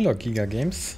Hallo Giga Games.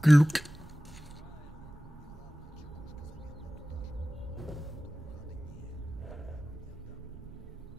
Gluck.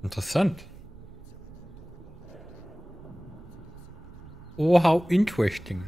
Interessant. Oh, how interesting.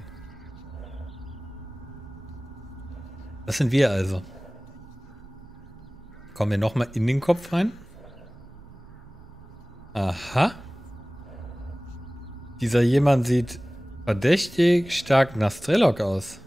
Das sind wir also. Kommen wir nochmal in den Kopf rein. Aha. Dieser jemand sieht verdächtig stark nach Strelok aus.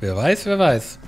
Wer weiß, wer weiß.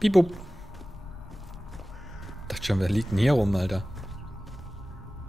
Bibub. Dachte schon, wer liegt denn hier rum, Alter?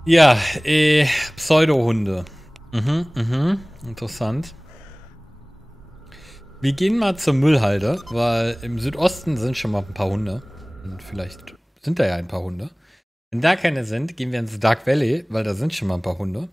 Ja, äh, Pseudo-Hunde. Mhm, mhm, interessant. Wir gehen mal zur Müllhalde, weil im Südosten sind schon mal ein paar Hunde. Und vielleicht sind da ja ein paar Hunde. Wenn da keine sind, gehen wir ins Dark Valley, weil da sind schon mal ein paar Hunde.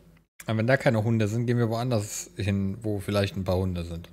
Aber wenn da keine Hunde sind, gehen wir woanders hin, wo vielleicht ein paar Hunde sind.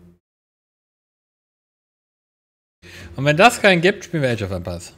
Und wenn das keinen gibt, spielen wir Age of Empires.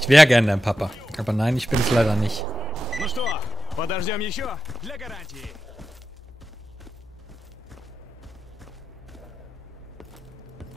Ich wäre gerne dein Papa. Aber nein, ich bin es leider nicht.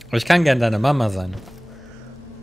Aber ich kann gerne deine Mama sein.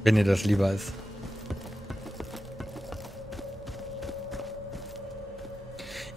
Wenn dir das lieber ist.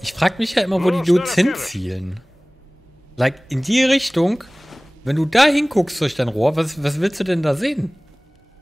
Ich frage mich ja immer, wo die Dudes hinzielen. Like, in die Richtung, wenn du da hinguckst durch dein Rohr, was, was willst du denn da sehen?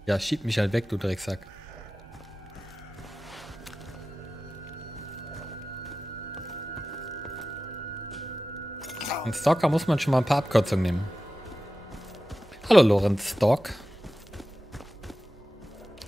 Ja, schieb mich halt weg, du Drecksack. Ein Stalker muss man schon mal ein paar Abkürzungen nehmen. Hallo, Lorenz Stock.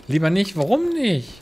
Lieber nicht. Warum nicht?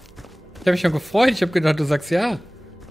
Ich habe mich schon gefreut. Ich habe gedacht, du sagst ja.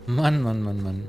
Mann, Mann, Mann, Mann.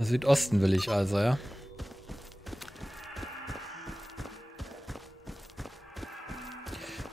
Südosten will ich also, ja.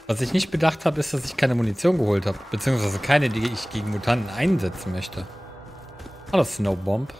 Was ich nicht bedacht habe, ist, dass ich keine Munition geholt habe. Beziehungsweise keine, die ich gegen Mutanten einsetzen möchte. Hallo Snowbomb.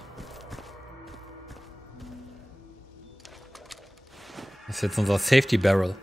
Das ist jetzt unser Safety Barrel.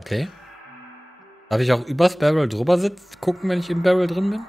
Okay. Darf ich auch übers Barrel drüber sitzen, gucken, wenn ich im Barrel drin bin?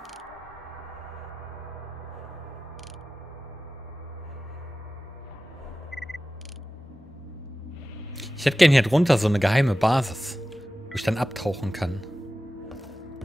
Ich hätte gern hier drunter so eine geheime Basis, wo ich dann abtauchen kann.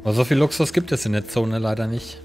Aber so viel Luxus gibt es in der Zone leider nicht.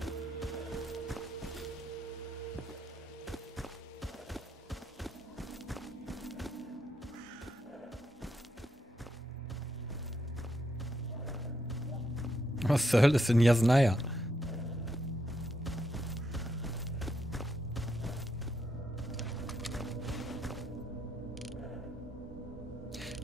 Was zur Hölle ist denn Jasnaya?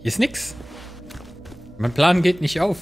Ist nix. Mein Plan geht nicht auf.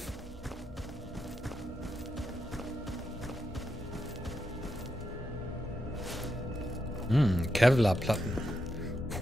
Hm, Kevlar-Platten.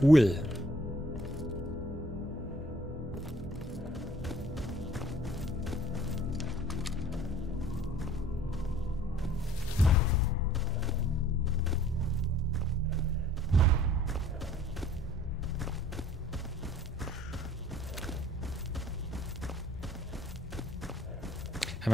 Cool.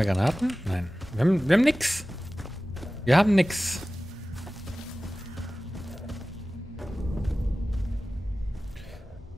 Wir Granaten? Nein. Wir haben, wir haben nix. Wir haben nix.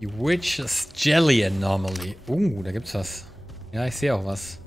Die Witch's Jelly Anomaly. Uh, da gibt's was. Ja, ich sehe auch was.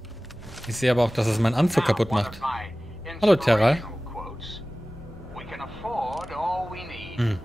Ich sehe aber auch, dass es meinen Anzug kaputt macht. Hallo, Terra. Hm.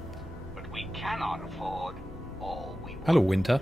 Hallo, Winter.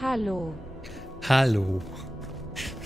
Hallo. Hallo.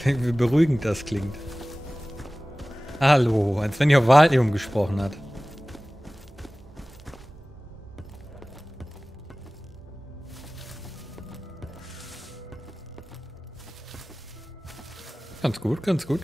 Wie beruhigend das klingt. Hallo, als wenn ihr Valium gesprochen hat. Ganz gut, ganz gut.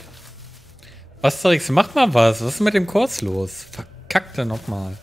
Asterix, mach mal was. Was ist mit dem Kurs los? Verkackt er nochmal.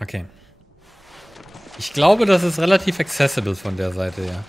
Okay. Ich glaube, das ist relativ accessible von der Seite, ja.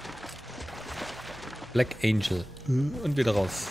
Black Angel. Und wieder raus.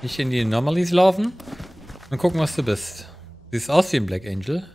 Nicht in die Anomalies laufen. Und gucken, was du bist. Siehst aus wie ein Black Angel.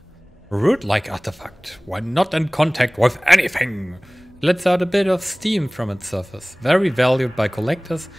Root-like artifact. When not in contact with anything. Lets out a bit of steam from its surface. Very valued by collectors.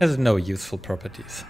Has no useful properties.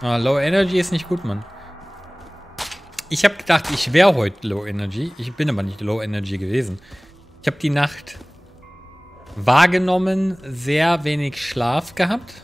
Ah, Low Energy ist nicht gut, Mann. Ich habe gedacht, ich wäre heute Low Energy. Ich bin aber nicht Low Energy gewesen. Ich habe die Nacht wahrgenommen, sehr wenig Schlaf gehabt.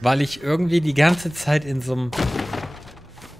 Weil ich irgendwie die ganze Zeit in so einem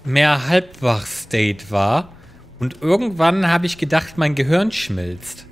mehr Halbwach-State war. Und irgendwann habe ich gedacht, mein Gehirn schmilzt.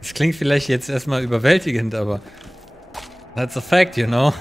Das klingt vielleicht jetzt erstmal überwältigend, aber that's a fact, you know.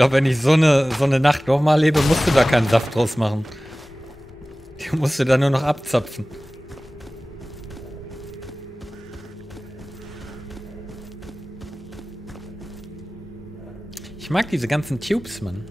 Glaube, wenn ich so eine, so eine Nacht nochmal lebe, musst du da keinen Saft draus machen. Die musst du da nur noch abzapfen. Ich mag diese ganzen Tubes, Mann.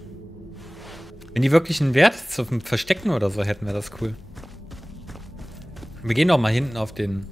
Wenn die wirklich einen Wert zum Verstecken oder so hätten, wäre das cool. Wir gehen doch mal hinten auf den,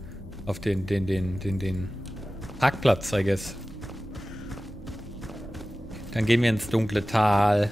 auf den, den, den, den, den Parkplatz, I guess. Dann gehen wir ins dunkle Tal.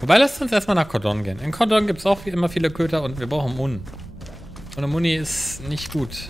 Wobei, lasst uns erstmal nach Cordon gehen. In Cordon gibt es auch immer viele Köter und wir brauchen Mun. Und Muni ist nicht gut.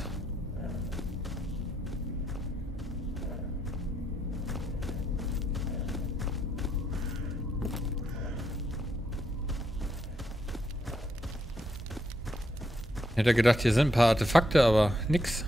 Ich hätte gedacht, hier sind ein paar Artefakte, aber nix.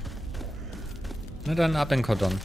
Na dann ab in Cordon.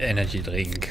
Energy Drink.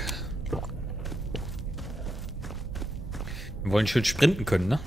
Wir wollen schön sprinten können, ne?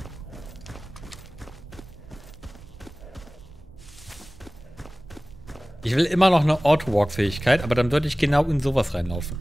Ich will immer noch eine Auto-Walk-Fähigkeit, aber dann würde ich genau in sowas reinlaufen.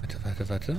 Warte, warte, warte.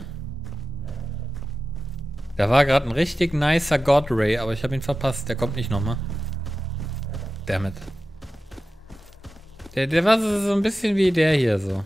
Da war gerade ein richtig nicer God Ray, aber ich habe ihn verpasst. Der kommt nicht nochmal. Damit. Der, der war so, so ein bisschen wie der hier so.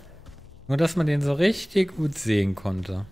Nur, dass man den so richtig gut sehen konnte.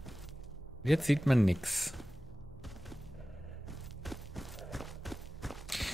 Jetzt sieht man nichts.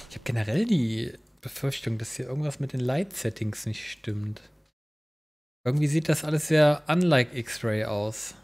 Ich habe generell die Befürchtung, dass hier irgendwas mit den Light-Settings nicht stimmt. Irgendwie sieht das alles sehr unlike X-Ray aus.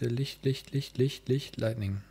Licht, Licht, Licht, Licht, Licht, Lightning.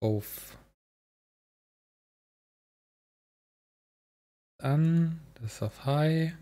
Both. An. Das ist auf High.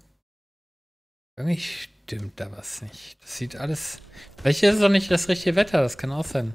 Irgendwie stimmt da was nicht. Das sieht alles... Vielleicht ist es doch nicht das richtige Wetter. Das kann auch sein.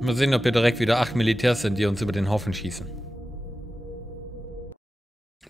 Mal sehen, ob wir direkt wieder acht Militärs sind, die uns über den Haufen schießen.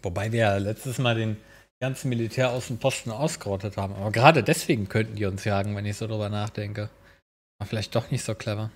Wobei wir ja letztes Mal den ganzen Militäraußenposten ausgerottet haben. Aber gerade deswegen könnten die uns jagen, wenn ich so drüber nachdenke. Aber vielleicht doch nicht so clever.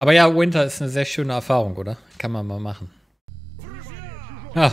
Aber ja, Winter ist eine sehr schöne Erfahrung, oder? Kann man mal machen. Ja.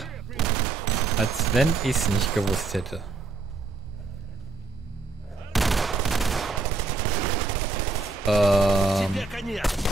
Als wenn ich es nicht gewusst hätte. Ähm.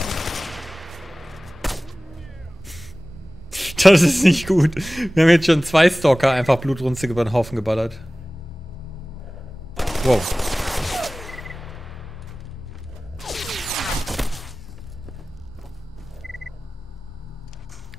Das ist nicht gut. Wir haben jetzt schon zwei Stalker einfach blutrünstig über den Haufen geballert. Wow.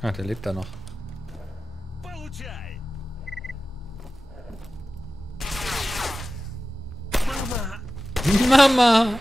Ah, der lebt da noch. Mama!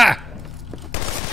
Ah!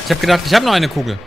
Ich habe gedacht, ich habe noch eine Kugel.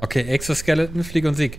Okay, Exoskeleton, Flieg und Sieg.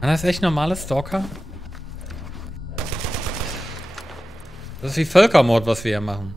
War das echt normale Stalker? Das ist wie Völkermord, was wir hier machen.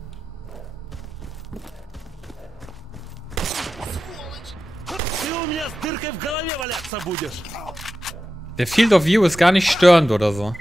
Der Field of View ist gar nicht störend oder so.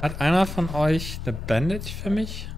Hat einer von euch eine Bandage für mich?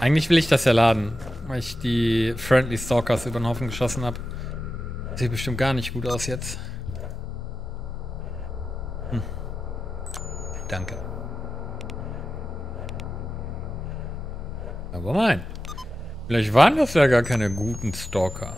Eigentlich will ich das ja laden, weil ich die Friendly Stalkers über den Haufen geschossen habe. Sieht bestimmt gar nicht gut aus jetzt. Hm. Danke. Aber nein. Vielleicht waren das ja gar keine guten Stalker.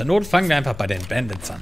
Zur Not fangen wir einfach bei den Bandits an.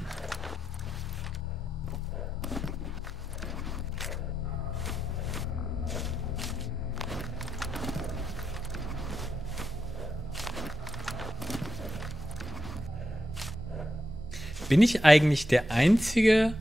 Bin ich eigentlich der Einzige,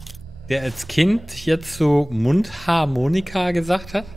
der als Kind hierzu Mundharmonika gesagt hat?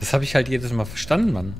Das habe ich halt jedes Mal verstanden, Mann.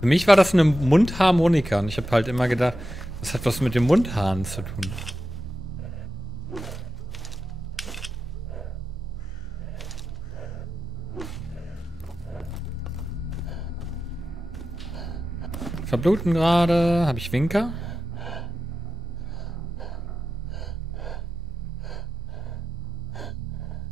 Für mich war das eine Mundharmonika und ich habe halt immer gedacht, das hat was mit dem Mundhaaren zu tun. Verbluten gerade. Habe ich Winker?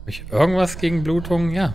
Habe ich irgendwas gegen Blutung? Ja.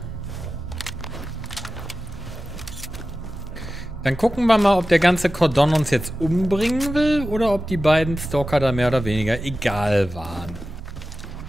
Dann gucken wir mal, ob der ganze Cordon uns jetzt umbringen will oder ob die beiden Stalker da mehr oder weniger egal waren.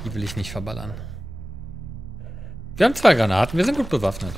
Die will ich nicht verballern. Wir haben zwei Granaten, wir sind gut bewaffnet.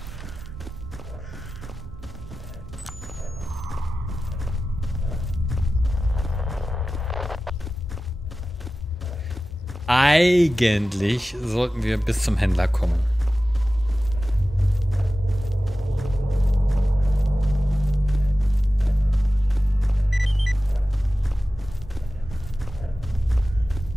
Eigentlich sollten wir bis zum Händler kommen.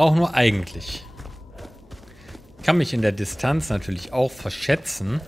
Aber auch nur eigentlich. Ich kann mich in der Distanz natürlich auch verschätzen.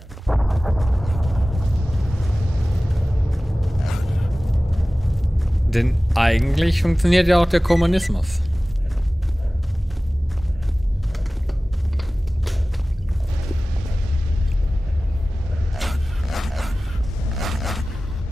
Denn eigentlich funktioniert ja auch der Kommunismus.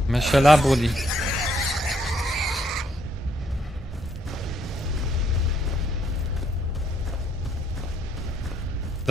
Mashallah, Brudi.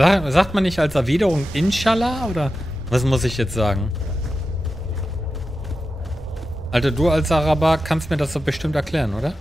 Sag, sagt man nicht als Erwiderung Inshallah oder was muss ich jetzt sagen? Alter, du als Araber kannst mir das doch bestimmt erklären, oder?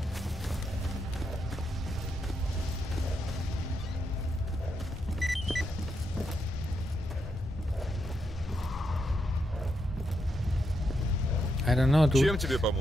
I don't know, du,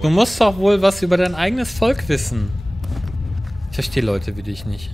du musst doch wohl was über dein eigenes Volk wissen. Ich verstehe Leute wie dich nicht.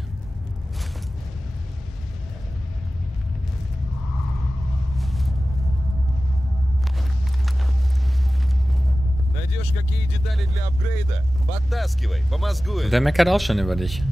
Und der meckert auch schon über dich.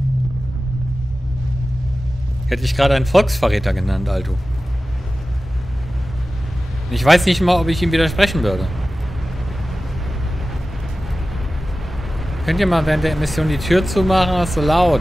Hätte ich gerade einen Volksverräter genannt, Alto. Ich weiß nicht mal, ob ich ihm widersprechen würde. Könnt ihr mal während der Emission die Tür zumachen? Das ist so laut.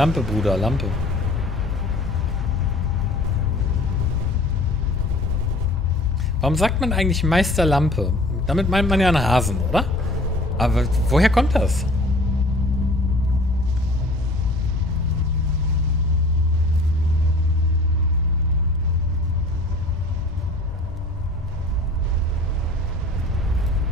Lampe, Bruder, Lampe. Warum sagt man eigentlich Meisterlampe? Damit meint man ja einen Hasen, oder? Aber woher kommt das?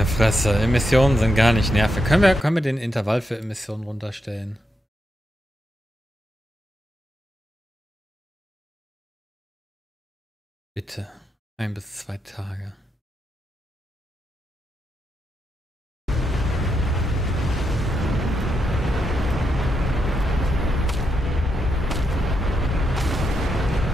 Meine Fresse, Emissionen sind gar nicht nervig. Können wir, können wir den Intervall für Emissionen runterstellen? Bitte. Ein bis zwei Tage.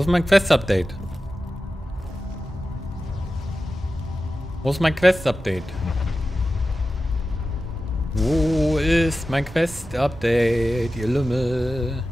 Wo ist mein Quest-Update? Wo ist mein Quest-Update? Wo ist mein Quest-Update, ihr Lümmel?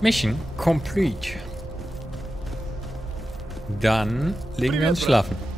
Mission complete. Dann legen wir uns schlafen.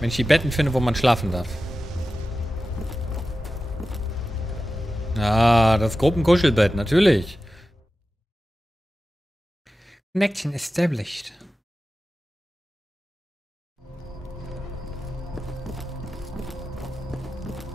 Wenn ich die Betten finde, wo man schlafen darf. Ah, das Gruppenkuschelbett, natürlich. Connection established.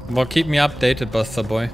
Well, keep me updated, Buster Boy.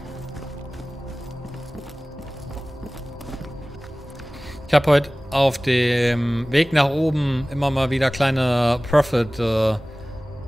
Ich habe heute auf dem Weg nach oben immer mal wieder kleine Profit äh,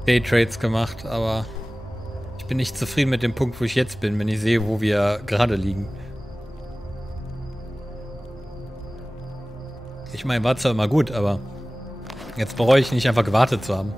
Daytrades gemacht, aber ich bin nicht zufrieden mit dem Punkt, wo ich jetzt bin, wenn ich sehe, wo wir gerade liegen. Ich meine, war zwar immer gut, aber jetzt bereue ich nicht einfach gewartet zu haben.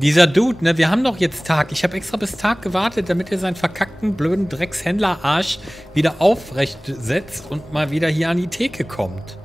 Dieser Dude, ne, wir haben doch jetzt Tag. Ich habe extra bis Tag gewartet, damit er seinen verkackten, blöden Dreckshändler-Arsch wieder aufrecht setzt und mal wieder hier an die Theke kommt.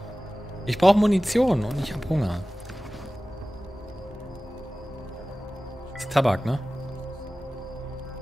Ich brauche Munition und ich habe Hunger. Ist Tabak, ne?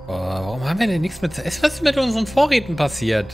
Oh, warum haben wir denn nichts mit zu essen? Was ist mit unseren Vorräten passiert?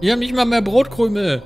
Wir haben nicht mal mehr Brotkrümel.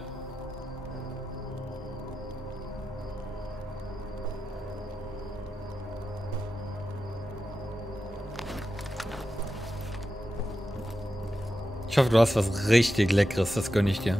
Ich hoffe, du hast was richtig Leckeres. Das gönne ich dir.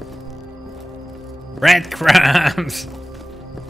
Breadcrumbs!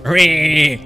Whee!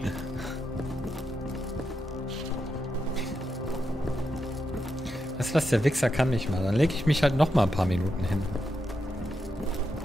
Was, der Wichser kann mich mal. Dann lege ich mich halt noch mal ein paar Minuten hin.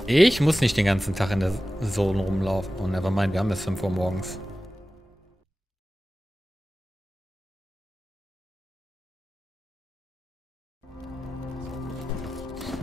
Ich muss nicht den ganzen Tag in der Zone rumlaufen. Oh, nevermind, wir haben bis 5 Uhr morgens.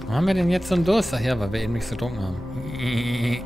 Warum haben wir denn jetzt so einen Durst? Ach ja, weil wir eben nichts getrunken haben.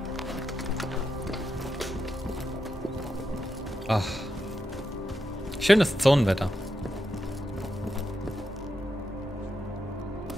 Ach. Schönes Zonenwetter.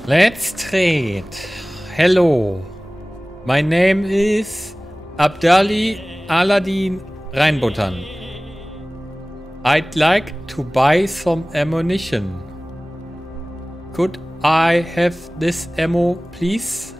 Let's trade. Hello. My name is Abdali Aladdin Reinbuttern. I'd like to buy some ammunition. Could I have this ammo, please?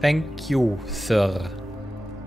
Thank you, sir.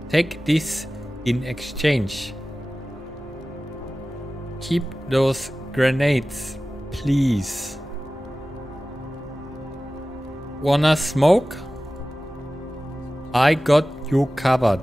Take this in exchange. Keep those grenades, please. Wanna smoke? I got you covered.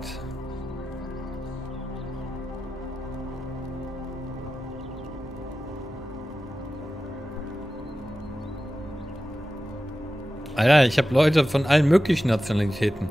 Alter, ich habe Leute von allen möglichen Nationalitäten.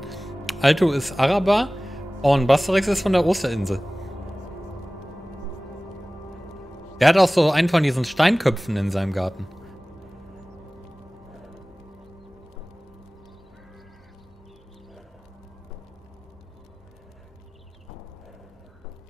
Alto ist Araber und Basterix ist von der Osterinsel. Der hat auch so einen von diesen Steinköpfen in seinem Garten.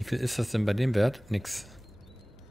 Viel ist das denn bei dem Wert? Nix.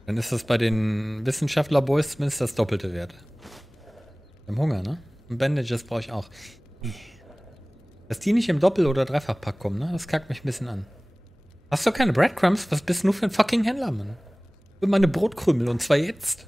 Dann ist das bei den Wissenschaftler-Boys zumindest das doppelte Wert. Im Hunger, ne? Und Bandages brauche ich auch. Dass die nicht im Doppel- oder Dreifachpack kommen, ne? Das kackt mich ein bisschen an. Hast du keine Breadcrumbs? Was bist du nur für ein fucking Händler, Mann? Für meine Brotkrümel und zwar jetzt.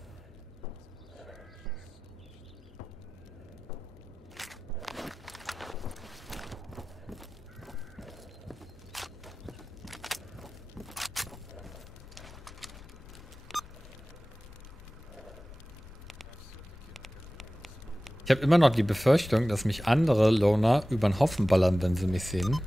Ich habe immer noch die Befürchtung, dass mich andere Loner über den Haufen ballern, wenn sie mich sehen.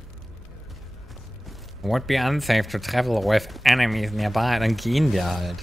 Would be unsafe to travel with enemies nearby. Dann gehen wir halt.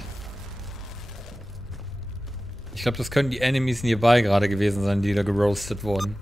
Ich glaube, das könnten die Enemies nearby gerade gewesen sein, die da geroastet wurden.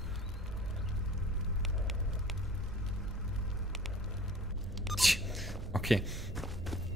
Okay.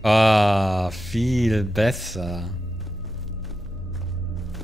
Ah, viel besser.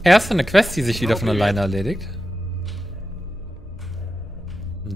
Erst eine Quest, die sich wieder von alleine erledigt.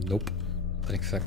Nope. Drecksack.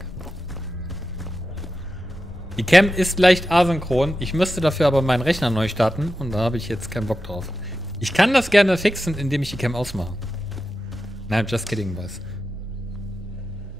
Die Cam ist leicht asynchron. Ich müsste dafür aber meinen Rechner neu starten und da habe ich jetzt keinen Bock drauf. Ich kann das gerne fixen, indem ich die Cam ausmache. Nein, just kidding, boys.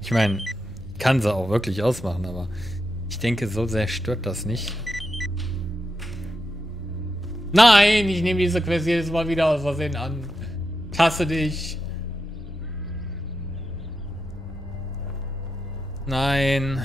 Ich meine, kann sie auch wirklich ausmachen, aber ich denke, so sehr stört das nicht. Nein, ich nehme diese Quest jedes Mal wieder aus Versehen an. Tasse dich. Nein.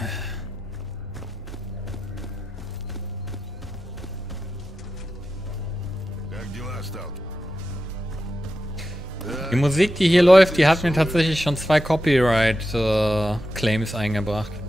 Die Musik, die hier läuft, die hat mir tatsächlich schon zwei Copyright-Claims äh, eingebracht.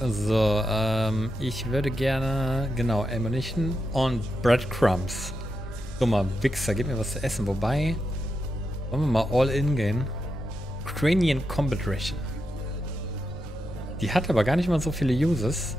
So, ähm, ich würde gerne, genau, Ammunition und Breadcrumbs. Dummer Wichser, gib mir was zu essen. Wobei, wollen wir mal all in gehen? Cranian Combat Ration. Die hat aber gar nicht mal so viele Uses.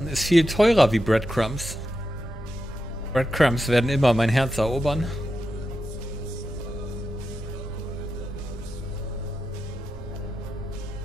Und ist viel teurer wie Breadcrumbs. Breadcrumbs werden immer mein Herz erobern.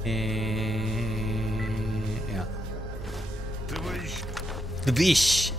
Äh, Wisch.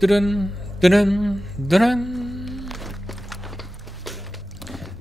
Dun, dun, dun,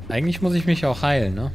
Eigentlich muss ich mich auch heilen, ne?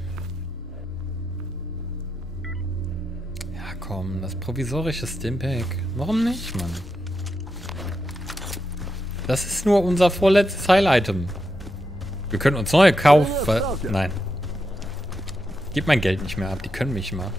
Ja, komm, das provisorische Stimpack. Warum nicht, Mann? Das ist nur unser vorletztes Heil-Item. Wir können uns neue kaufen. Nein. Gib mein Geld nicht mehr ab. Die können mich mal.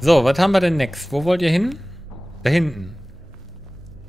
So, was haben wir denn next? Wo wollt ihr hin? Da hinten.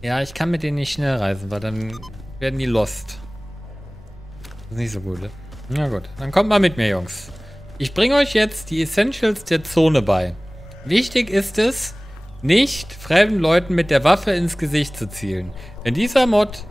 Ja, ich kann mit denen nicht schnell reisen, weil dann werden die lost. Das ist nicht so gut. Ne? Na gut, dann kommt mal mit mir, Jungs. Ich bringe euch jetzt die Essentials der Zone bei. Wichtig ist es, nicht fremden Leuten mit der Waffe ins Gesicht zu zielen. In dieser Mod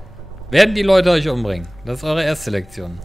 werden die Leute euch umbringen. Das ist eure erste Lektion.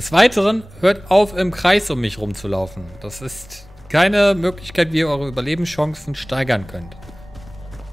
Des Weiteren, hört auf, im Kreis um mich rumzulaufen. Das ist keine Möglichkeit, wie ihr eure Überlebenschancen steigern könnt.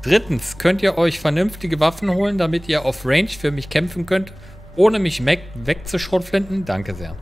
Drittens, könnt ihr euch vernünftige Waffen holen, damit ihr auf Range für mich kämpfen könnt, ohne mich wegzuschrotflinten? Danke sehr.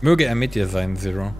Möge er mit dir sein, Zero.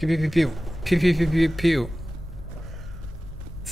Piu, piu, piu, piu, piu, piu, piu, piu.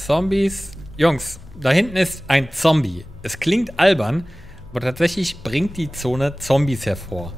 Zombies. Jungs, da hinten ist ein Zombie. Es klingt albern, aber tatsächlich bringt die Zone Zombies hervor.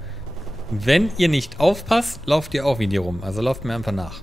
Wenn ihr nicht aufpasst, lauft ihr auch wie die rum. Also lauft mir einfach nach.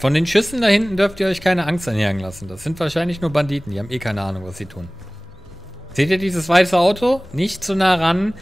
Von den Schüssen da hinten dürft ihr euch keine Angst einjagen lassen. Das sind wahrscheinlich nur Banditen. Die haben eh keine Ahnung, was sie tun. Seht ihr dieses weiße Auto? Nicht zu nah ran.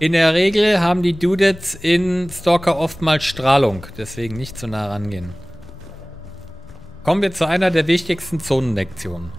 In der Regel haben die Dudes in Stalker oftmals Strahlung, deswegen nicht zu nah rangehen. Kommen wir zu einer der wichtigsten Zonenlektionen.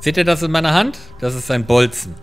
Seht ihr das in meiner Hand? Das ist ein Bolzen.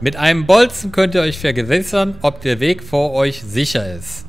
Mit einem Bolzen könnt ihr euch vergewissern, ob der Weg vor euch sicher ist.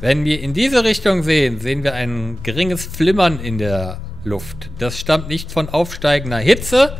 Wenn wir in diese Richtung sehen, sehen wir ein geringes Flimmern in der Luft. Das stammt nicht von aufsteigender Hitze.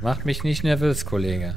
Macht mich nicht nervös, Kollege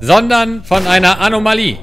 sondern von einer Anomalie.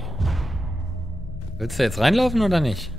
Willst du jetzt reinlaufen oder nicht?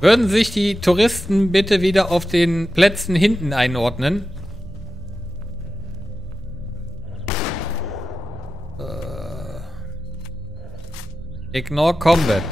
Würden sich die Touristen bitte wieder auf den Plätzen hinten einordnen? Äh. Ignore Combat.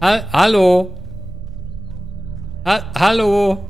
Ha hallo? Ha hallo?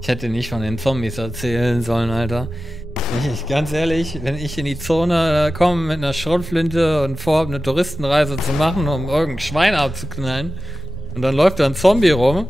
Ich hätte nicht von den Zombies erzählen sollen, Alter. Ich, ganz ehrlich, wenn ich in die Zone äh, komme mit einer Schrotflinte und vorhabe eine Touristenreise zu machen, um irgendein Schwein abzuknallen, und dann läuft da ein Zombie rum,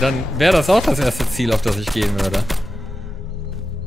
dann wäre das auch das erste Ziel, auf das ich gehen würde.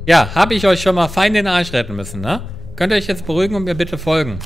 Ja, habe ich euch schon mal fein den Arsch retten müssen, ne? Könnt ihr euch jetzt beruhigen und mir bitte folgen?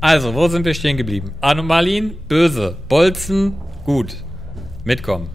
Also, wo sind wir stehen geblieben? Anomalien, böse. Bolzen, gut. Mitkommen.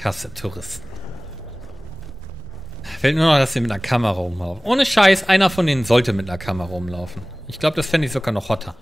Ich hasse Touristen. Fällt nur noch, dass sie mit einer Kamera rumlaufen. Ohne Scheiß, einer von denen sollte mit einer Kamera rumlaufen. Ich glaube, das fände ich sogar noch hotter.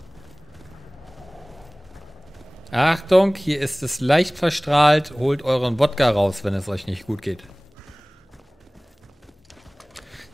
Achtung, hier ist es leicht verstrahlt. Holt euren Wodka raus, wenn es euch nicht gut geht.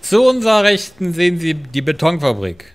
Zu unserer Rechten sehen Sie die Betonfabrik.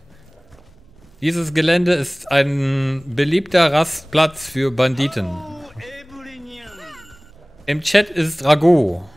Dieses Gelände ist ein beliebter Rastplatz für Banditen. Im Chat ist Rago.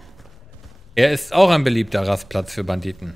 Er ist auch ein beliebter Rastplatz für Banditen.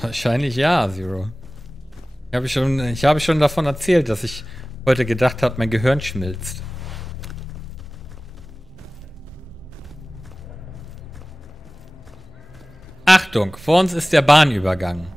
Wahrscheinlich ja, Zero. Ich habe schon, ich habe schon davon erzählt, dass ich heute gedacht habe, mein Gehirn schmilzt. Achtung, vor uns ist der Bahnübergang.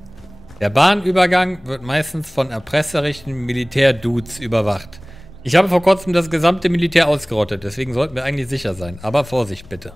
Der Bahnübergang wird meistens von erpresserischen Militärdudes überwacht. Ich habe vor kurzem das gesamte Militär ausgerottet, deswegen sollten wir eigentlich sicher sein. Aber Vorsicht bitte.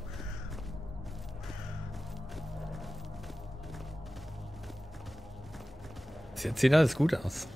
Jetzt sieht alles gut aus.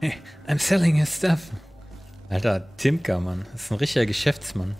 Hey, I'm selling his stuff. Alter, Timka, Mann. Das ist ein richtiger Geschäftsmann.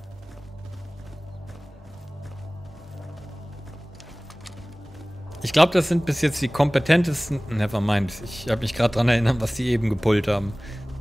Ich glaube, das sind bis jetzt die kompetentesten... Nevermind. Ich habe mich gerade dran erinnert, was die eben gepult haben.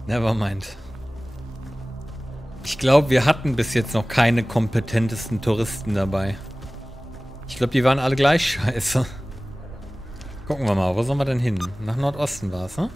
Nevermind. Ich glaube, wir hatten bis jetzt noch keine kompetentesten Touristen dabei. Ich glaube, die waren alle gleich scheiße. Gucken wir mal, wo sollen wir denn hin? Nach Nordosten war es, ne?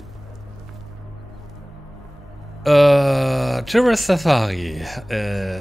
Äh, Tourist Safari. Äh,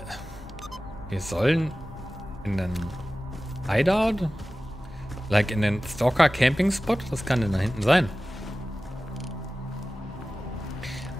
wir sollen in den Hideout? Like in den Stalker Camping Spot? Was kann denn da hinten sein?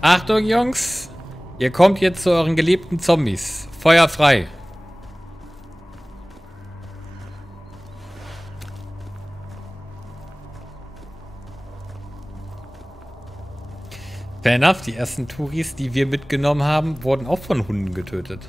Achtung, Jungs! Ihr kommt jetzt zu euren geliebten Zombies. Feuer frei. Fair enough, die ersten Touris, die wir mitgenommen haben, wurden auch von Hunden getötet.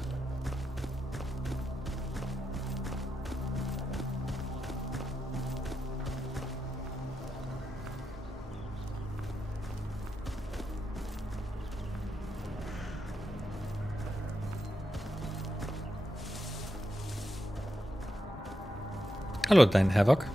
Hallo, dein Havoc.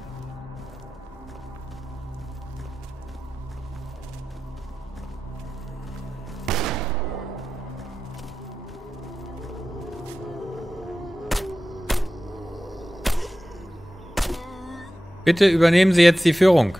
Bitte übernehmen Sie jetzt die Führung.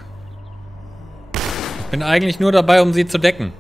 Ich bin eigentlich nur dabei, um Sie zu decken.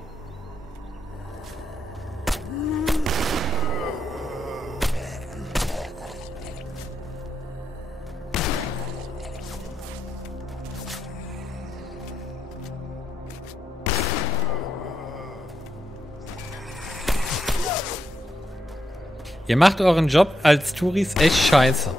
Ihr macht euren Job als Touris echt scheiße.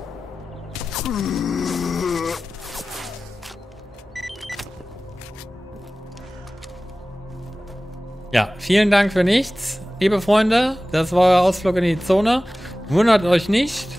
Ja, vielen Dank für nichts, liebe Freunde. Das war euer Ausflug in die Zone. Wundert euch nicht.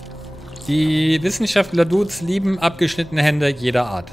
Die Wissenschaftler-Dudes lieben abgeschnittene Hände jeder Art.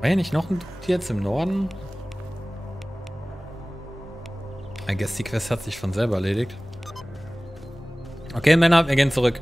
War hier nicht noch ein Dude jetzt im Norden? I guess die Quest hat sich von selber erledigt. Okay, Männer, wir gehen zurück.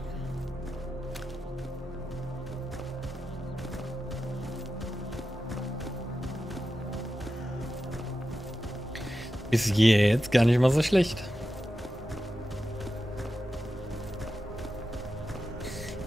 Ist jetzt gar nicht mal so schlecht.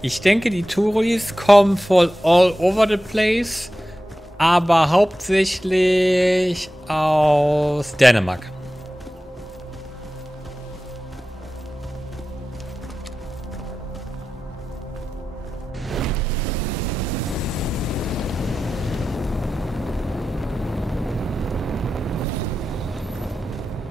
Ich denke, die Touris kommen voll all over the place, aber hauptsächlich aus Dänemark.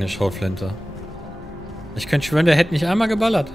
Keine Schrotflinte. Ich könnte schwören, der hätte nicht einmal geballert.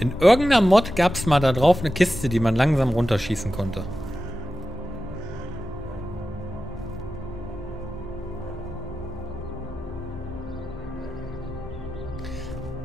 In irgendeiner Mod gab es mal da drauf eine Kiste, die man langsam runterschießen konnte.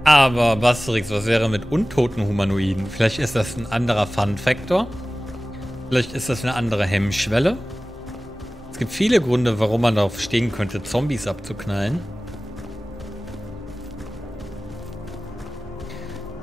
Aber Basterix, was wäre mit untoten Humanoiden? Vielleicht ist das ein anderer Fun-Faktor. Vielleicht ist das eine andere Hemmschwelle. Es gibt viele Gründe, warum man darauf stehen könnte, Zombies abzuknallen.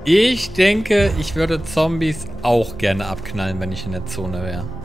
Ich denke, ich würde Zombies auch gerne abknallen, wenn ich in der Zone wäre.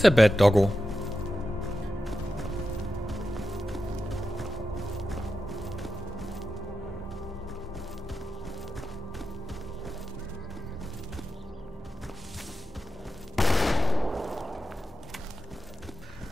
Ist der Bad Doggo?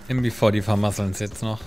MB4, die vermasseln es jetzt noch.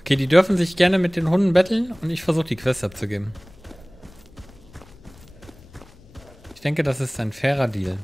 Okay, die dürfen sich gerne mit den Hunden betteln und ich versuche die Quest abzugeben. Ich denke, das ist ein fairer Deal.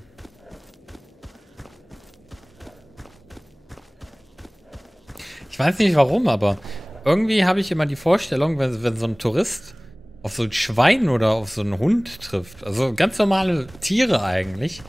Ich weiß nicht warum, aber irgendwie habe ich immer die Vorstellung, wenn, wenn so ein Tourist auf so ein Schwein oder auf so einen Hund trifft, also ganz normale Tiere eigentlich,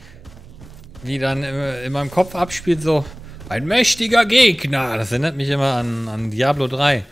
die dann in meinem Kopf abspielt, so ein mächtiger Gegner. Das erinnert mich immer an, an Diablo 3.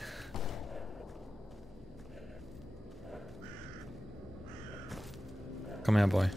Komm her, Boy.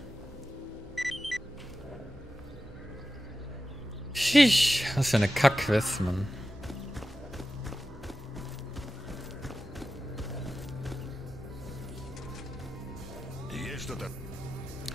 Schisch, was für eine Kackquest, Mann.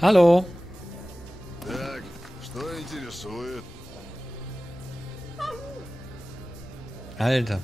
Hallo. Alter.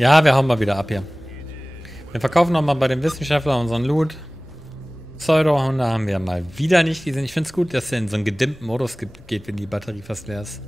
Ja, wir hauen mal wieder ab hier. Wir verkaufen nochmal bei den Wissenschaftlern unseren Loot. Pseudo-Hunde haben wir mal wieder nicht gesehen. Ich finde es gut, dass er in so einen gedimmten Modus geht, wenn die Batterie fast leer ist.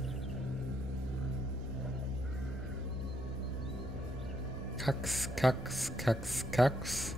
Kax, Kax, Kax, Kax.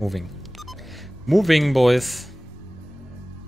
Moving. Moving, Boys.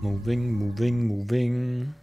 Moving, moving, moving.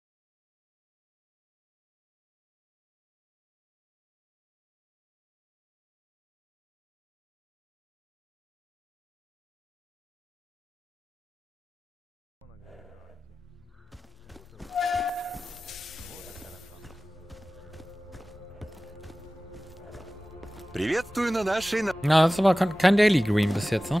Приветствую на нашей... Na, das ist aber kein Daily Green bis jetzt, ne?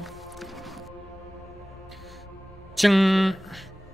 Tsching.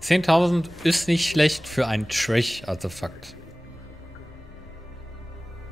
10.000 ist nicht schlecht für ein Trash-Artefakt.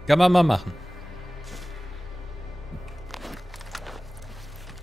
Kann man mal machen.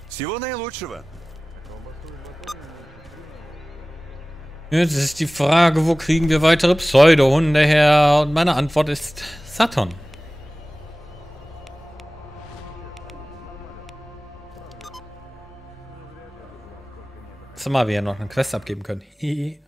Всего наилучшего. Jetzt ist die Frage, wo kriegen wir weitere Pseudo-Hunde her? Und meine Antwort ist Saturn. Zumal wir ja noch eine Quest abgeben können. Hihi.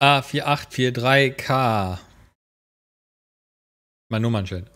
A4843K. Mein Nummernschild.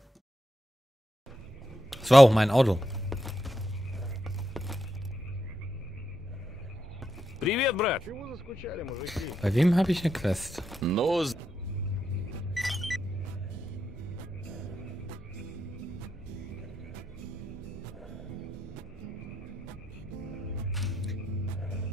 Das war auch mein Auto. Привет, брат. Чего заскучали, мужики? Bei wem habe ich eine Quest? Ну,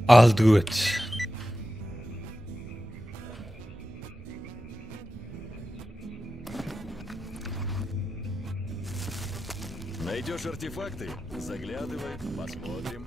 I'll do it. найдешь артефакты? Заглядывай, посмотрим.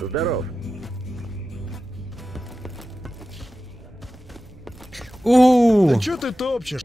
Здоров. Uh, Да чё ты топчешь?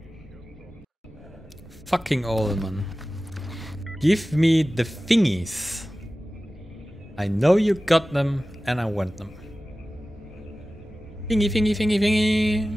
fucking all, Mann. Give me the thingies. I know you got them and I want them. Fingi, fingi, fingi, fingi.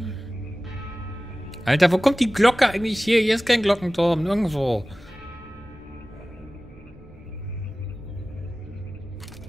Alter, wo kommt die Glocke eigentlich hier? Hier ist kein Glockenturm, nirgendwo.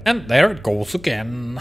And there it goes again.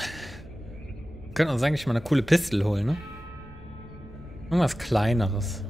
Wir können uns eigentlich mal eine coole Pistole holen, ne? Irgendwas kleineres.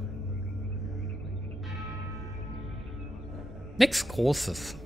Nix Großes.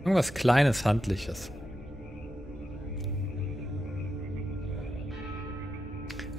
Irgendwas Kleines, Handliches.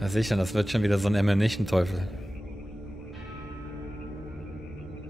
Ja, sicher, das wird schon wieder so ein Ammunition-Teufel.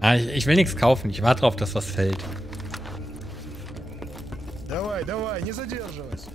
Ah, ich, ich will nichts kaufen. Ich warte drauf, dass was fällt. Давай, давай, не задерживайся.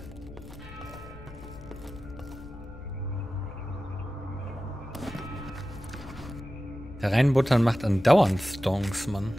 Der Reinbuttern macht andauernd Stonks, Mann.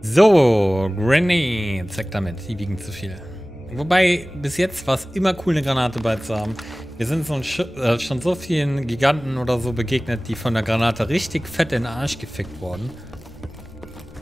So, Grenades. Weg damit. Die wiegen zu viel. Wobei, bis jetzt war es immer cool, eine Granate bei zu haben. Wir sind so äh, schon so vielen Giganten oder so begegnet, die von der Granate richtig fett in den Arsch gefickt wurden.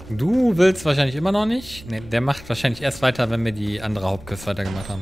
Du willst wahrscheinlich immer noch nicht. Ne, der macht wahrscheinlich erst weiter, wenn wir die andere Hauptquest weitergemacht haben.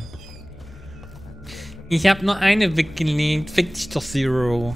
Ich habe nur eine weggelegt. Fick dich doch, Zero.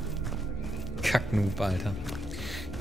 Kacknoob, Alter.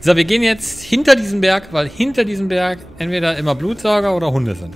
So, wir gehen jetzt hinter diesen Berg, weil hinter diesem Berg entweder immer Blutsauger oder Hunde sind.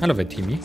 Hallo, Vettimi.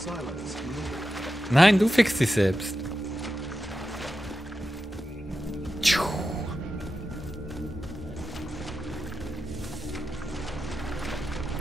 Nein, du fixst dich selbst.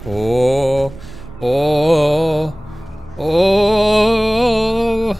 Oh, oh, oh.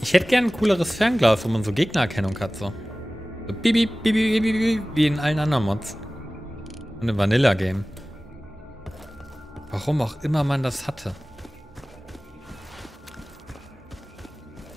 Ich hätte gern ein cooleres Fernglas, wo man so Gegnererkennung hat, so. So bibi, bibi, bibi, bibi, wie in allen anderen Mods. Und im Vanilla-Game. Warum auch immer man das hatte.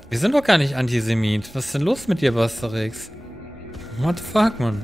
Wir sind doch gar nicht Antisemit. Was ist denn los mit dir, Basterix? What the fuck, man?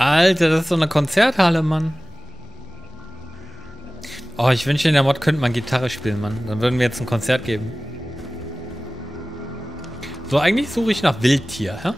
Alter, das ist so eine Konzerthalle, Mann. Oh, ich wünschte, in der Mod könnte man Gitarre spielen, Mann. Dann würden wir jetzt ein Konzert geben. So, eigentlich suche ich nach Wildtier, hä?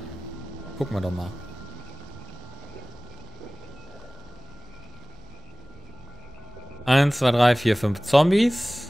Gucken wir doch mal. Eins, zwei, drei, vier, fünf Zombies.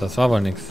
Das war wohl nix.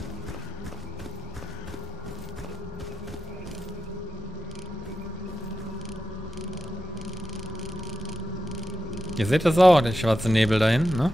Ihr seht das auch, der schwarze Nebel da hinten, ne?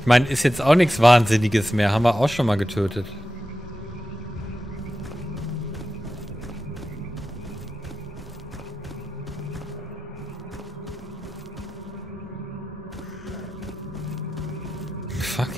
Ich meine, ist jetzt auch nichts Wahnsinniges mehr. Haben wir auch schon mal getötet.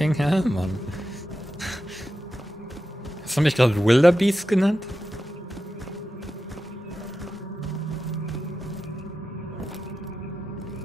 Fucking hell, Mann. Hast du mich gerade Wilderbeast genannt?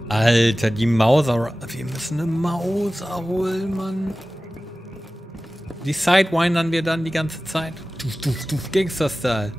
Alter, die Mauser. Wir müssen eine Mauser holen, Mann. Die sidewindern wir dann die ganze Zeit. Duf, duf, duf, Gangster-Style.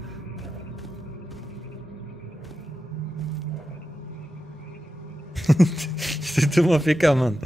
ich bin dummer Ficker, Mann.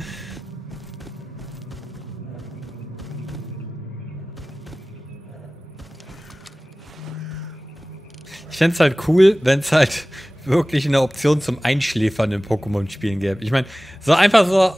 Fände es halt cool, wenn es halt wirklich eine Option zum Einschläfern in Pokémon-Spielen gäbe. Ich meine, so einfach so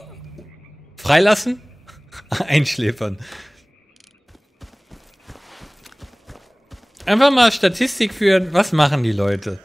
freilassen, einschläfern. Einfach mal Statistik führen, was machen die Leute?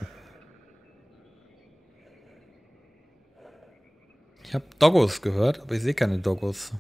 Ich habe Doggos gehört, aber ich sehe keine Doggos.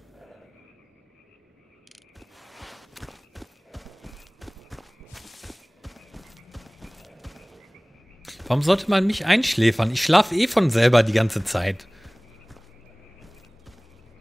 Warum sollte man mich einschläfern? Ich schlafe eh von selber die ganze Zeit.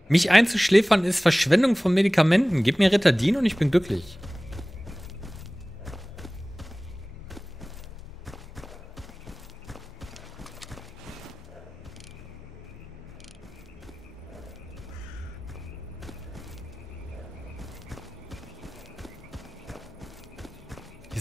Mich einzuschläfern ist Verschwendung von Medikamenten. Gib mir Ritardin und ich bin glücklich.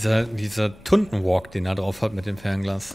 Dieser, dieser Tuntenwalk, den er drauf hat mit dem Fernglas.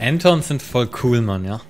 Antons sind voll cool, Mann, ja.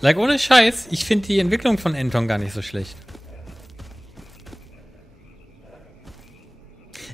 Like, ohne Scheiß, ich finde die Entwicklung von Anton gar nicht so schlecht.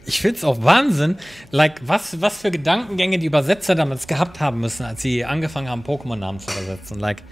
Ich finde es auch Wahnsinn, like, was, was für Gedankengänge die Übersetzer damals gehabt haben müssen, als sie angefangen haben, Pokémon-Namen zu übersetzen. Like,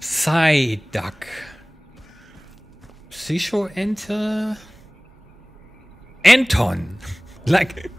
Psyduck. Psycho-Ente. Anton. Like,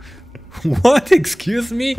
what? Excuse me?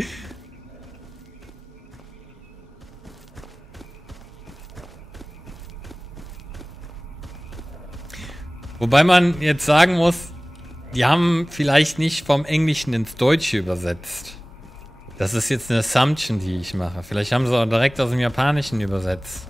Wobei man jetzt sagen muss, die haben vielleicht nicht vom Englischen ins Deutsche übersetzt. Das ist jetzt eine Assumption, die ich mache. Vielleicht haben sie auch direkt aus dem Japanischen übersetzt.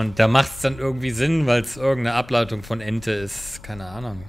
Und da macht es dann irgendwie Sinn, weil es irgendeine Ableitung von Ente ist. Keine Ahnung.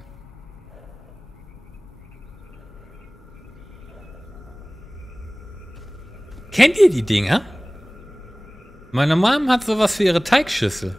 Kennt ihr die Dinger? Meine Mom hat sowas für ihre Teigschüssel.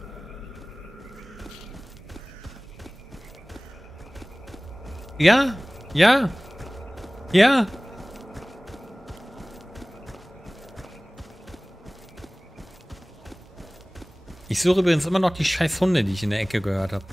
Ja, ja, ja. Ich suche übrigens immer noch die scheiß Hunde, die ich in der Ecke gehört habe.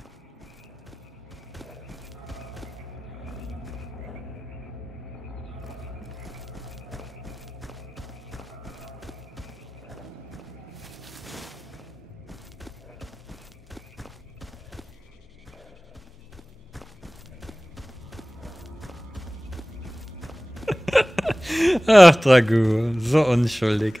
Ach, Dragu, so unschuldig.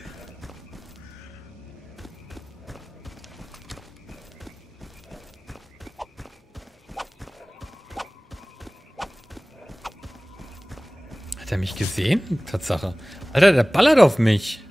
Hat er mich gesehen? Tatsache. Alter, der ballert auf mich.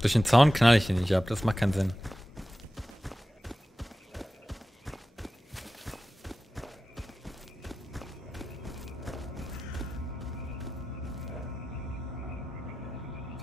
Durch den Zaun knall ich ihn nicht ab. Das macht keinen Sinn.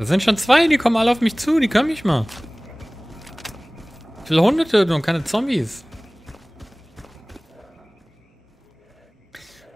Das sind schon zwei, die kommen alle auf mich zu, die können mich mal. Ich will Hunde töten und keine Zombies.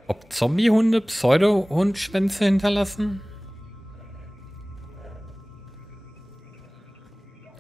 Ob Zombie-Hunde Pseudo-Hundschwänze hinterlassen?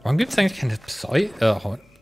Warum gibt es eigentlich keine Pseu... Äh,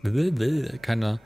keine,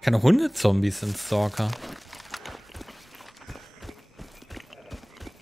keine Hunde-Zombies in Stalker?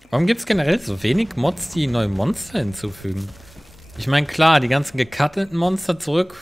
Warum gibt es generell so wenig Mods, die neue Monster hinzufügen? Ich meine, klar, die ganzen gecutteten Monster zurück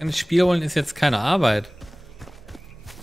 ins Spiel holen ist jetzt keine Arbeit.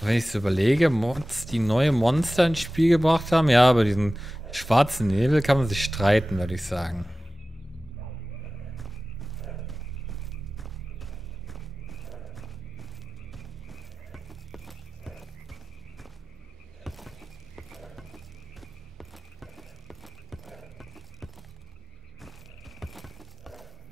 Wenn ich es überlege, Mods, die neue Monster ins Spiel gebracht haben, ja, aber diesen schwarzen Nebel kann man sich streiten, würde ich sagen.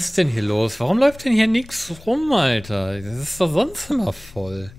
Was ist denn hier los? Warum läuft denn hier nichts rum, Alter? Das ist doch sonst immer voll.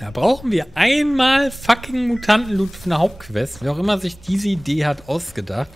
Da brauchen wir einmal fucking Mutantenloot für eine Hauptquest. Wer auch immer sich diese Idee hat ausgedacht.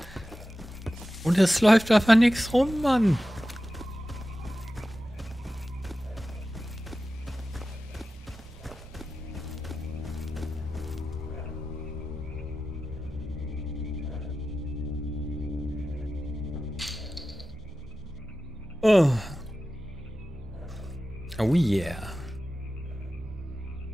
Und es läuft einfach nichts rum, Mann.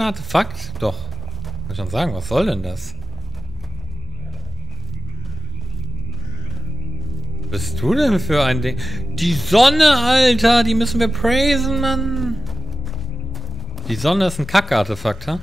Kein Artefakt? Doch. Kann schon sagen, was soll denn das? Bist du denn für ein Ding? Die Sonne, Alter! Die müssen wir praisen, Mann! Die Sonne ist ein Kack-Artefakt, ha?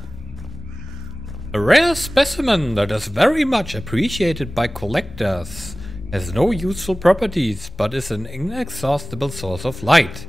A rare specimen that is very much appreciated by collectors. Has no useful properties, but is an inexhaustible source of light.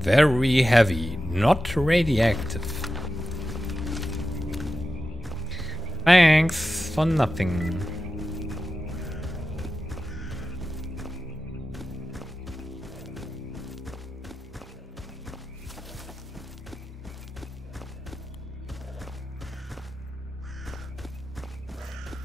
Very heavy, not radioactive. Thanks for nothing.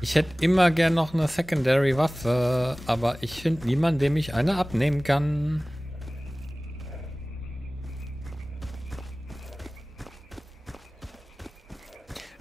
Ich hätte immer gern noch eine Secondary Waffe, aber ich finde niemanden, dem ich eine abnehmen kann.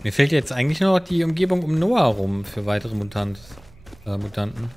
Mir fehlt jetzt eigentlich nur noch die Umgebung um Noah rum für weitere Mutant, äh, Mutanten.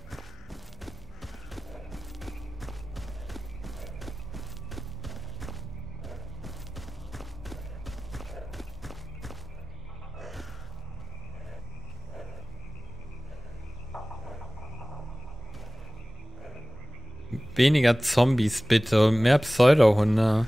Weniger Zombies bitte, mehr Pseudohunde.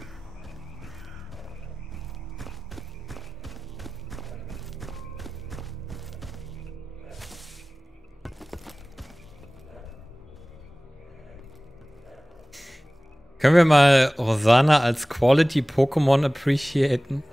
Können wir mal Rosana als Quality Pokémon appreciaten?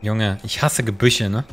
Junge, ich hasse Gebüsche, ne?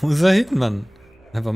Wo ist er hin, Mann? Never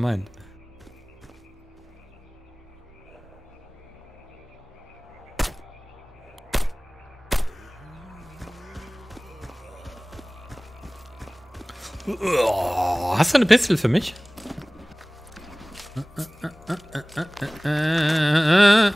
Oh, hast du eine Pistole für mich?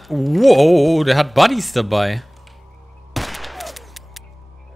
Wow, der hat Buddies dabei.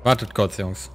Wartet kurz, Jungs.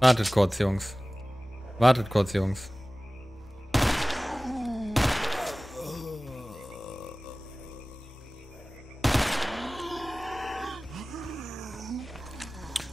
Wartet kurz, Jungs. Wartet kurz, Jungs.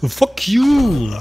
Fuck you!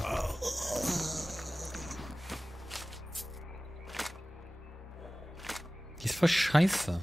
Voll scheiße.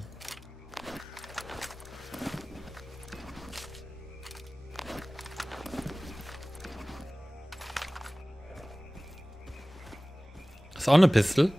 Ist auch eine Pistol.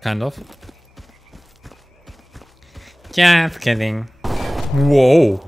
Kind of. Just kidding. Wow.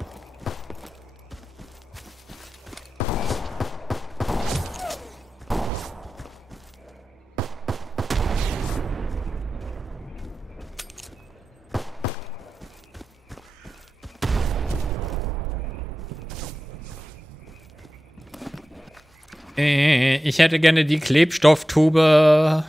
Ich hätte gerne die Klebstofftube.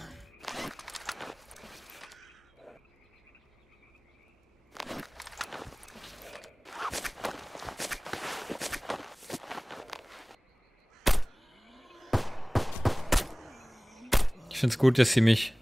Ich finde es gut, dass sie mich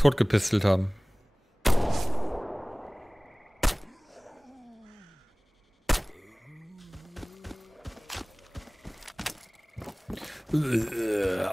totgepistelt haben.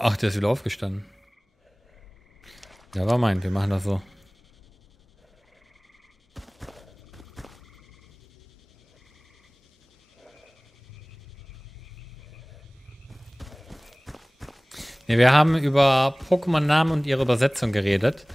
Ach, der ist wieder aufgestanden. Ja, war mein, wir machen das so. Nee, wir haben über Pokémon-Namen und ihre Übersetzung geredet.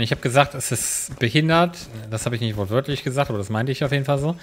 Ich habe gesagt, es ist behindert, das habe ich nicht wortwörtlich gesagt, aber das meinte ich auf jeden Fall so,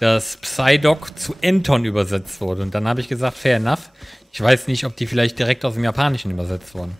dass Psyduck zu Enton übersetzt wurde. Und dann habe ich gesagt, fair enough. Ich weiß nicht, ob die vielleicht direkt aus dem Japanischen übersetzt wurden.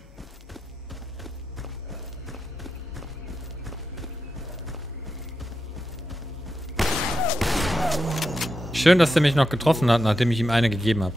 Schön, dass der mich noch getroffen hat, nachdem ich ihm eine gegeben habe.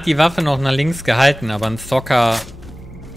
Hat die Waffe noch nach links gehalten, aber ein Stalker,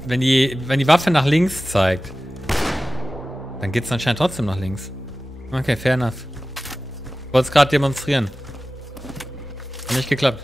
wenn die, wenn die Waffe nach links zeigt, dann geht es anscheinend trotzdem nach links. Okay, fair enough. Ich wollte es gerade demonstrieren. Hat nicht geklappt.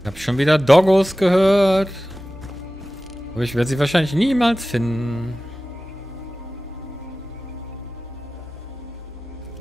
Ich habe schon wieder Doggos gehört. Aber ich werde sie wahrscheinlich niemals finden.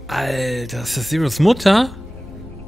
Alter, ist das Zeros Mutter?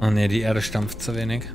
Oh ne, die Erde stampft zu wenig.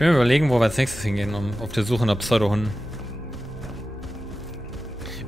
Ich will mir überlegen, wo wir als nächstes hingehen, um auf der Suche nach Pseudohunden.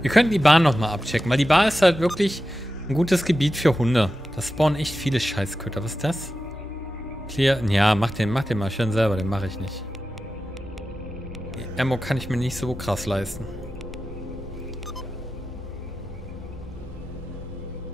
Wir könnten die Bahn nochmal abchecken, weil die Bar ist halt wirklich ein gutes Gebiet für Hunde. Da spawnen echt viele Scheißköter. Was ist das? Clear. Ja, mach den, mach den mal schön selber, den mache ich nicht. Die Ammo kann ich mir nicht so krass leisten.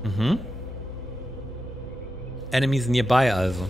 Mhm. Enemies nearby also.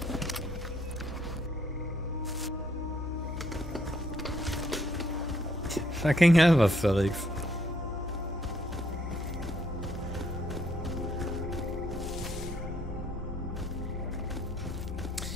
Fucking hell, was verrückt.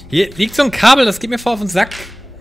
Hier liegt so ein Kabel, das geht mir vor auf den Sack.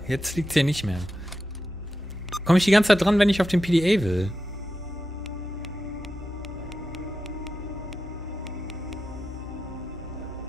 Jetzt liegt es hier nicht mehr. Komme ich die ganze Zeit dran, wenn ich auf den PDA will?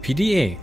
PDA.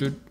Ah.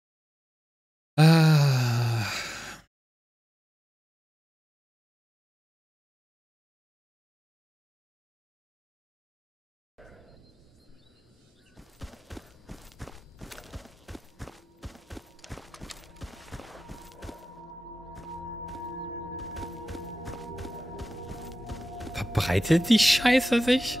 Verbreitet die Scheiße sich?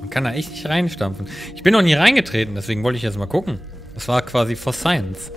Man kann da echt nicht reinstampfen. Ich bin noch nie reingetreten, deswegen wollte ich jetzt mal gucken. Das war quasi for science.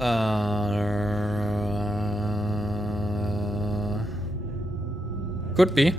Äh, could be.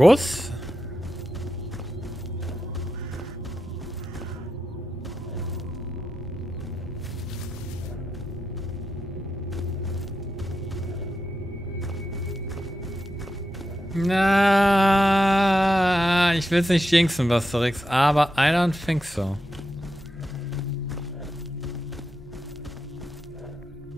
Doggos? Na, ich will es nicht jinxen, Basterix, aber I don't think so.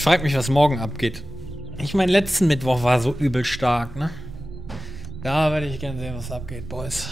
Ich frage mich, was morgen abgeht. Ich meine, letzten Mittwoch war so übel stark, ne? Da würde ich gern sehen, was abgeht, Boys.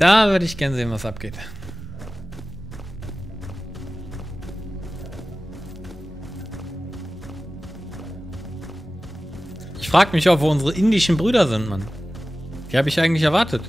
Da würde ich gern sehen, was abgeht. Ich frage mich auch, wo unsere indischen Brüder sind, Mann. Die habe ich eigentlich erwartet.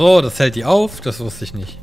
So, das hält die auf? Das wusste ich nicht.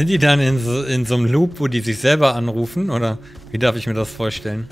Sind die dann in so, in so einem Loop, wo die sich selber anrufen? Oder wie darf ich mir das vorstellen?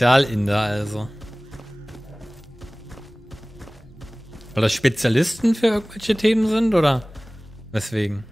Spezialinder also. Weil das Spezialisten für irgendwelche Themen sind oder weswegen?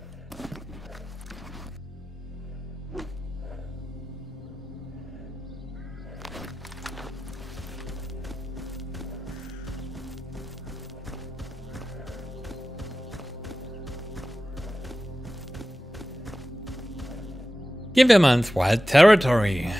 Gehen wir mal ins Wild Territory.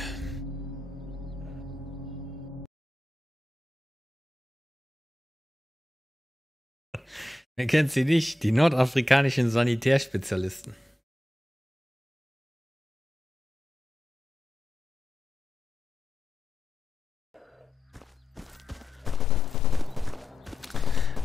Wer kennt sie nicht? Die nordafrikanischen Sanitärspezialisten.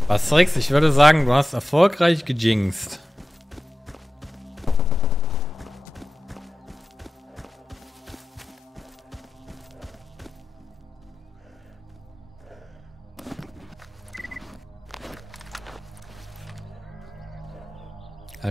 Was Rex, ich würde sagen, du hast erfolgreich gejinxt.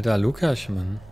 Alter Lukas, Mann.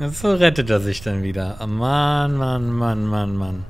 So rettet er sich dann wieder. Oh Mann, Mann, Mann, Mann, Mann.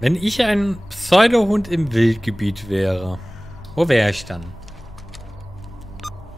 Wenn ich ein Pseudohund im Wildgebiet wäre, wo wäre ich dann?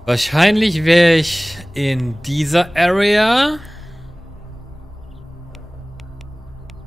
Wahrscheinlich wäre ich in dieser Area.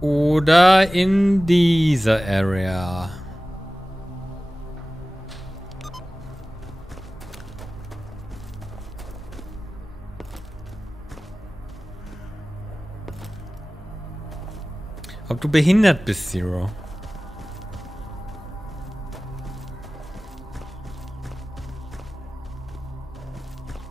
Oder in dieser Area. Ob du behindert bist, Zero.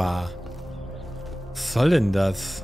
Aua. Was soll denn das?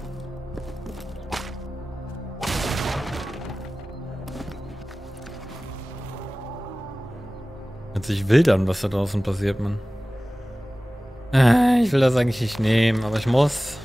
Hört sich wild an, was da draußen passiert, Mann. Äh, ich will das eigentlich nicht nehmen, aber ich muss.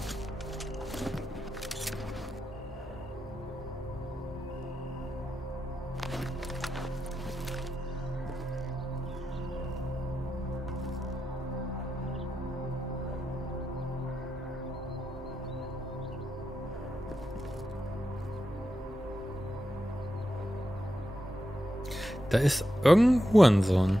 Ist irgendein Hurensohn.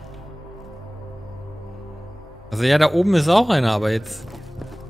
Also ja, da oben ist auch einer, aber jetzt...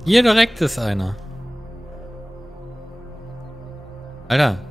Hier direkt ist einer. Alter.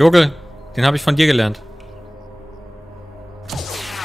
Jogel, den habe ich von dir gelernt.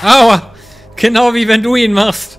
Aua! Genau wie wenn du ihn machst.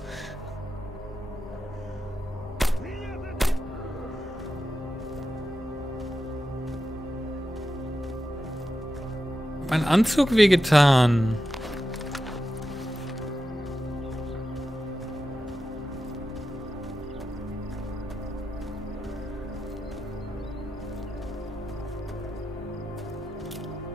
Mein Anzug wehgetan.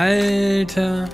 Alter.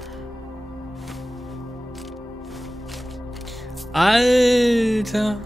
Alter.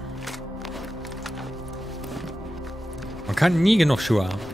Man kann nie genug Schuhe haben.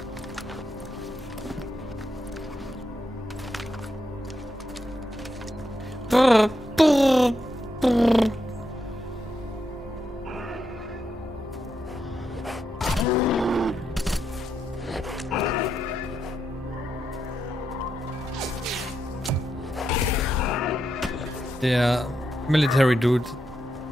Military Dude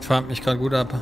farmt mich gerade gut ab.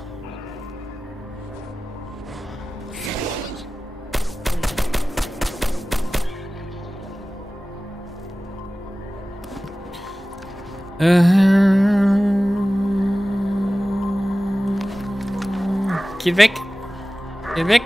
Äh, Geht weg. Geht weg.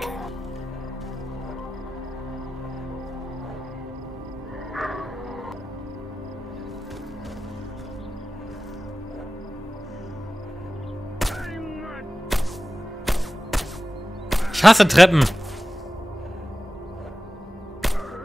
Hasse Treppen.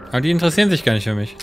Aber die interessieren sich gar nicht für mich.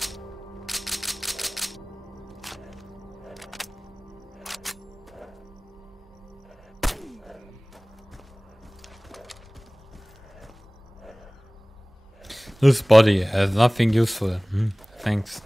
This body has nothing useful. Hm, thanks.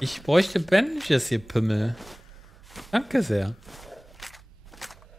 Ich bräuchte Bandages, ihr Pimmel. Danke sehr.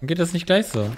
Geht das nicht gleich so.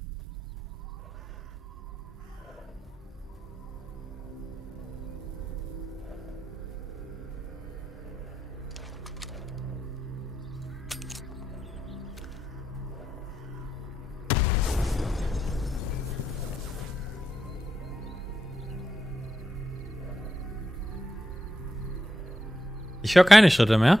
Ich höre keine Schritte mehr.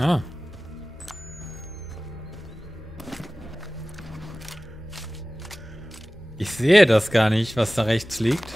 Ah. Ich sehe das gar nicht, was da rechts liegt.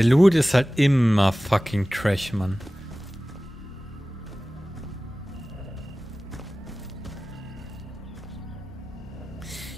Der Loot ist halt immer fucking Trash, Mann.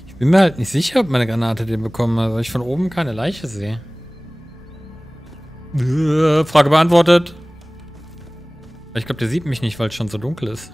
Ich bin mir halt nicht sicher, ob meine Granate den bekommen hat, weil ich von oben keine Leiche sehe. Äh, Frage beantwortet. Ich glaube, der sieht mich nicht, weil es schon so dunkel ist.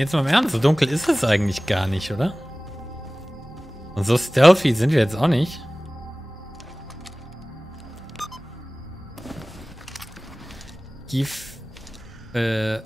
Jetzt mal im Ernst, so dunkel ist es eigentlich gar nicht, oder? Und so stealthy sind wir jetzt auch nicht. Gif. Äh.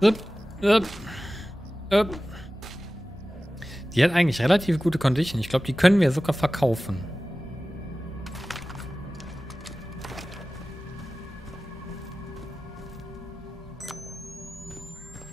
Upp, upp, upp. Die hat eigentlich relativ gute Condition. Ich glaube, die können wir sogar verkaufen.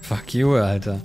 Fuck you, Alter.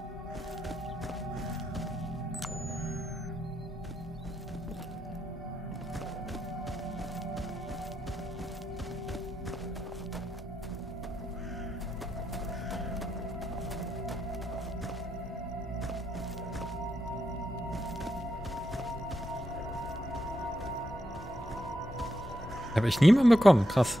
Ich niemanden bekommen. Krass.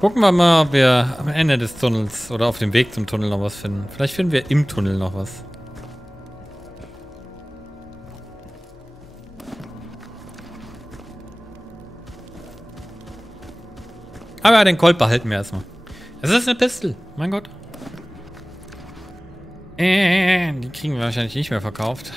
Gucken wir mal, ob wir am Ende des Tunnels oder auf dem Weg zum Tunnel noch was finden. Vielleicht finden wir im Tunnel noch was. Aber den Colt behalten wir erstmal. Es ist eine Pistole. Mein Gott. Äh, die kriegen wir wahrscheinlich nicht mehr verkauft.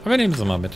Aber wir nehmen sie mal mit.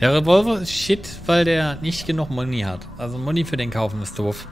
Der Revolver ist shit, weil der nicht genug Money hat. Also Money für den kaufen ist doof.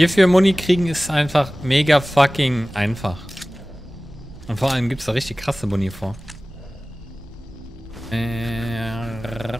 Hierfür Money kriegen ist einfach mega fucking einfach. Und vor allem gibt es da richtig krasse Money vor. Äh,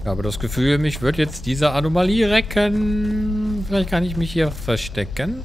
ich habe das Gefühl, mich wird jetzt diese Anomalie recken. Vielleicht kann ich mich hier verstecken.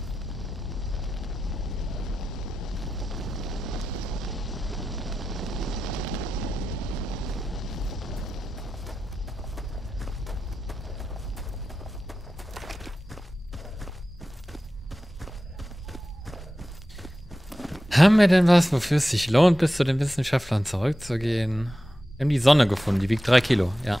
Haben wir denn was, wofür es sich lohnt, bis zu den Wissenschaftlern zurückzugehen? Wir haben die Sonne gefunden, die wiegt drei Kilo, ja.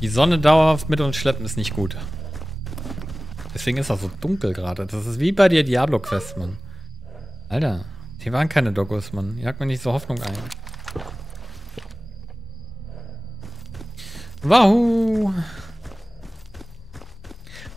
Die Sonne dauerhaft mit uns schleppen ist nicht gut. Deswegen ist das so dunkel gerade. Das ist wie bei dir Diablo-Quest, Mann. Alter, hier waren keine Doggos, Mann. Jagt mir nicht so Hoffnung ein. Wahoo!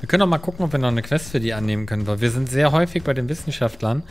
Wir können auch mal gucken, ob wir noch eine Quest für die annehmen können, weil wir sind sehr häufig bei den Wissenschaftlern.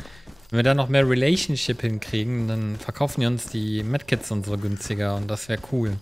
Wenn wir da noch mehr Relationship hinkriegen, dann verkaufen die uns die Medkits und so günstiger und das wäre cool.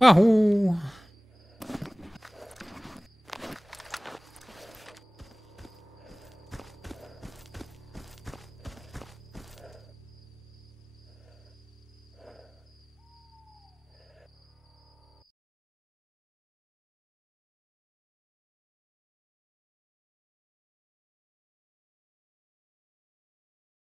Wahoo!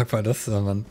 fuck war das da, Mann?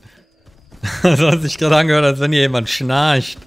Das hat sich gerade angehört, als wenn hier jemand schnarcht.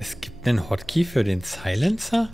Es gibt einen Hotkey für den Silencer?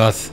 krass.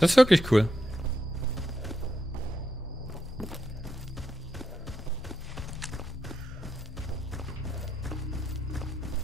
Das ist wirklich cool.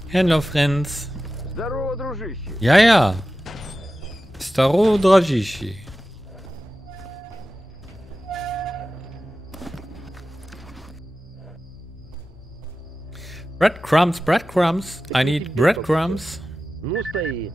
Hello, friends. Ja, ja. Staro Dragishi. Breadcrumbs, breadcrumbs. I need breadcrumbs. Ну стоит.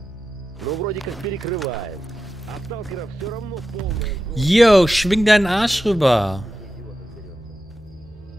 Ну вроде как перекрываем. А сталкеров все равно полная зона. Yo, schwing deinen Arsch rüber.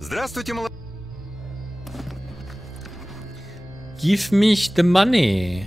Здравствуйте, молодой. Give mich the money.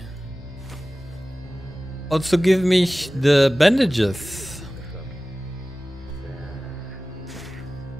Also give mich the bandages.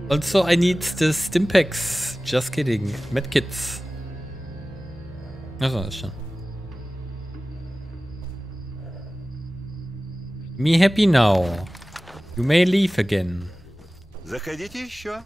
Also I need the stimpaks. Just kidding. Medkits. Achso, ist schon. Me happy now. You may leave again. Заходите еще.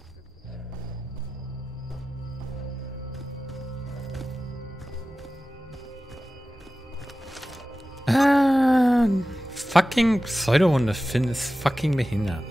Ah, fucking Pseudohunde Finn ist fucking behindert.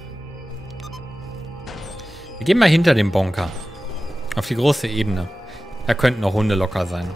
Wir gehen mal hinter dem Bonker. Auf die große Ebene. Da könnten noch Hunde locker sein.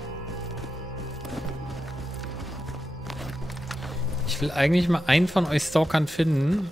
Ich will eigentlich mal einen von euch Stalkern finden,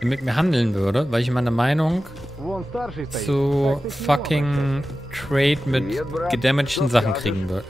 der mit mir handeln würde, weil ich meine Meinung Вон старший стоит. zu Так-то с ним fucking Trade mit Привет, брат. gedamagten Was Sachen skажешь? kriegen würde.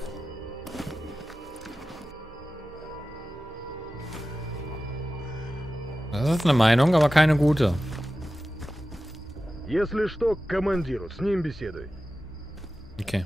Das ist eine Meinung, aber keine gute. Если что, к командиру, с ним беседуй. Okay.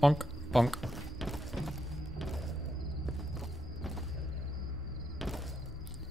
Bonk, bonk.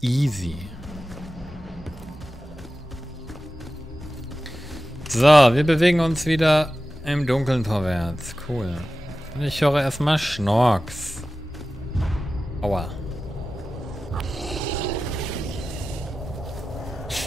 Easy. So, wir bewegen uns wieder im Dunkeln vorwärts. Cool. Und ich höre erstmal Schnorks. Aua.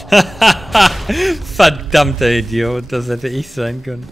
Verdammter Idiot, das hätte ich sein können.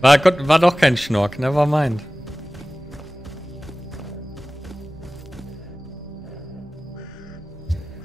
War, war doch kein Schnork, never mind.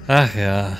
Ach ja.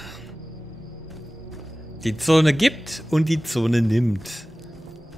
Die Zone gibt und die Zone nimmt.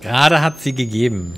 Gerade hat sie gegeben.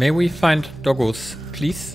May we find doggos, please?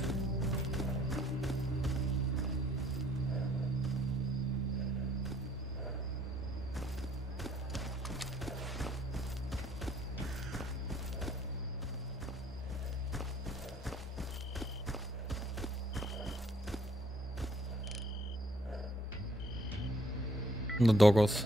No doggos.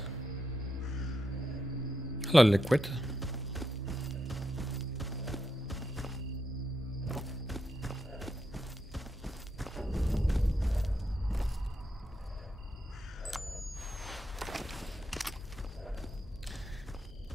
Hello, liquid.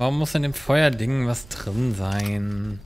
Warum muss in dem Feuerding was drin sein?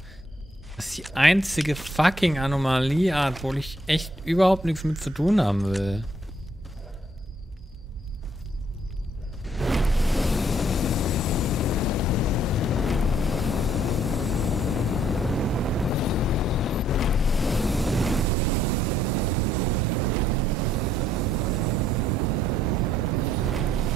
Das ist die einzige fucking Anomalieart, wo ich echt überhaupt nichts mit zu tun haben will.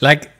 Like,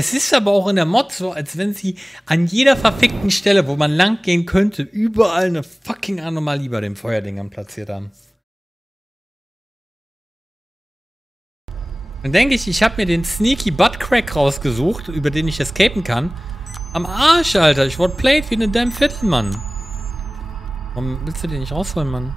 Es ist aber auch in der Mod so, als wenn sie an jeder verfickten Stelle, wo man lang gehen könnte, überall eine fucking Anomalie bei den Feuerdingern platziert haben. Dann denke ich, ich habe mir den Sneaky Buttcrack rausgesucht, über den ich escapen kann. Am Arsch, Alter. Ich wurde played wie eine damn Viertel, Mann. Warum willst du den nicht rausholen, Mann?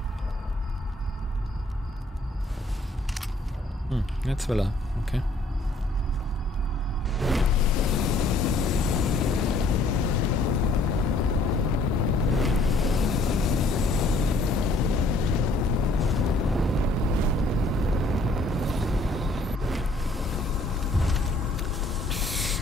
Hm, jetzt will er. Okay.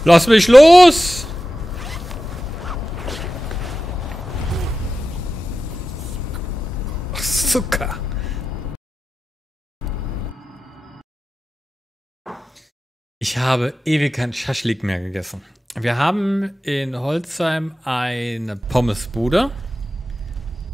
Lass mich los! Zucker. Ich habe ewig kein Schaschlik mehr gegessen. Wir haben in Holzheim eine Pommesbude.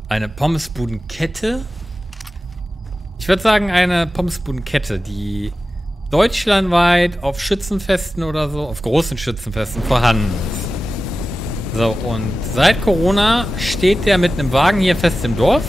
Eine Pommesbudenkette. Ich würde sagen, eine Pommesbudenkette, die deutschlandweit auf Schützenfesten oder so, auf großen Schützenfesten vorhanden ist. So, und seit Corona steht der mit einem Wagen hier fest im Dorf,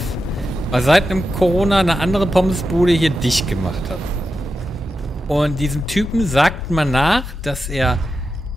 weil seit einem Corona eine andere Pommesbude hier dicht gemacht hat. Und diesem Typen sagt man nach, dass er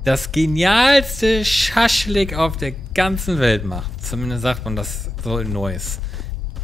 das genialste Schaschlik auf der ganzen Welt macht. Zumindest sagt man das so in Neues.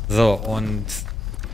So, und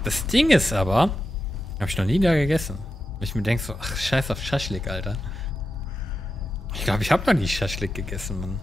das Ding ist aber, habe ich noch nie da gegessen. Und ich mir denke so, ach, scheiß auf Schaschlik, Alter. Ich glaube, ich habe noch nie Schaschlik gegessen, Mann.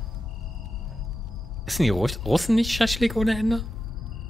Essen die Russ Russen nicht Schaschlik ohne Ende?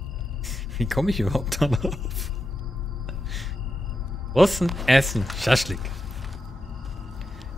Wie komme ich überhaupt darauf? Russen essen Schaschlik.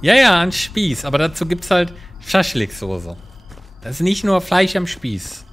Ja, ja, ein Spieß. Aber dazu gibt es halt Schaschliksoße. Das ist nicht nur Fleisch am Spieß.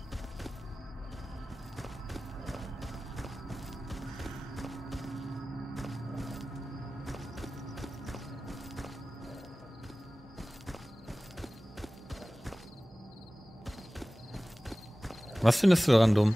Was findest du daran dumm?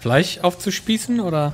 Fleisch aufzuspießen oder?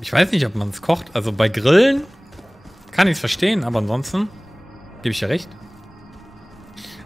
Ich weiß nicht, ob man es kocht. Also bei Grillen kann ich es verstehen, aber ansonsten gebe ich ja recht.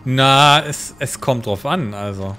Na, es, es kommt drauf an, also.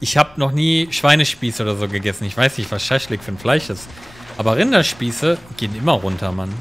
Ich habe noch nie Schweinespieße oder so gegessen. Ich weiß nicht, was Schaschlik für ein Fleisch ist. Aber Rinderspieße gehen immer runter, Mann.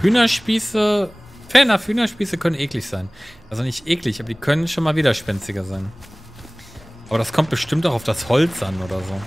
Hühnerspieße Enough, Hühnerspieße können eklig sein. Also nicht eklig, aber die können schon mal widerspenstiger sein. Aber das kommt bestimmt auch auf das Holz an oder so.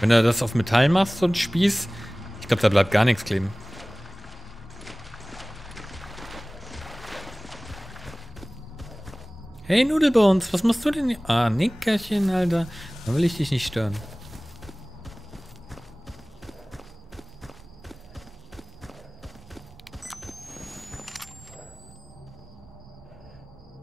Wenn du das auf Metall machst, so ein Spieß, ich glaube, da bleibt gar nichts kleben. Hey Nudelbones, was machst du denn hier? Ah, Nickerchen, Alter. Da will ich dich nicht stören.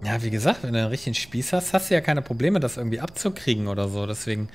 Ja, wie gesagt, wenn du einen richtigen Spieß hast, hast du ja keine Probleme, das irgendwie abzukriegen oder so. Deswegen,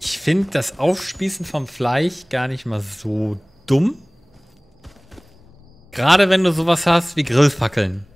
ich finde das Aufspießen vom Fleisch gar nicht mal so dumm. Gerade wenn du sowas hast wie Grillfackeln.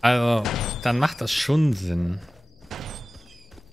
Also, dann macht das schon Sinn.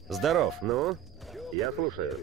Здоров, ну? Я слушаю.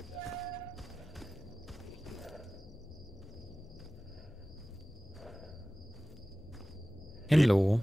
Hello.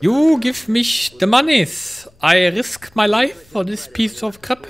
You give me the monies. I risk my life for this piece of crap.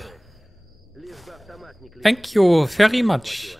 Thank you very much.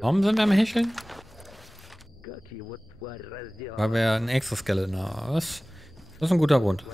Warum sind wir am Hecheln? Weil wir ein Exoskeleton haben. Das ist ein guter Grund.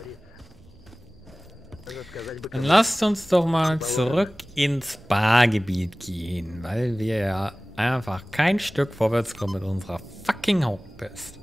Dann lasst uns doch mal zurück ins Bargebiet gehen, weil wir ja einfach kein Stück vorwärts kommen mit unserer fucking Hauptpest.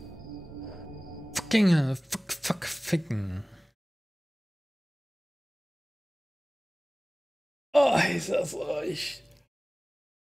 Fucking, fuck, fuck, ficken. Oh, ist das euch.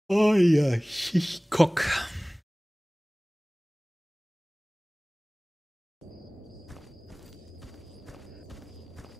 Oh ja, ich, ich guck.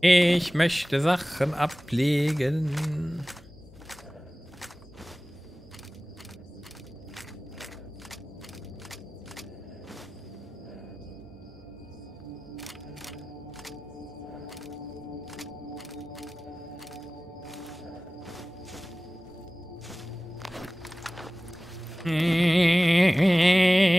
Ich möchte Sachen ablegen.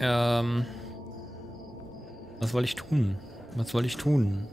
Ähm, was wollte ich tun? Was wollte ich tun?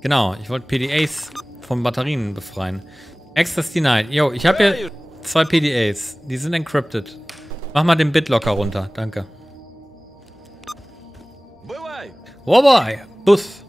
Genau, ich wollte PDAs von Batterien befreien. Access denied. Yo, ich habe hier zwei PDAs. Die sind encrypted. Mach mal den BitLocker runter. Danke. Wobei, Bus.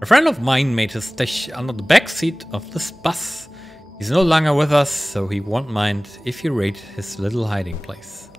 A friend of mine made his stash under the back seat of this bus. He's no longer with us, so he won't mind if you raid his little hiding place.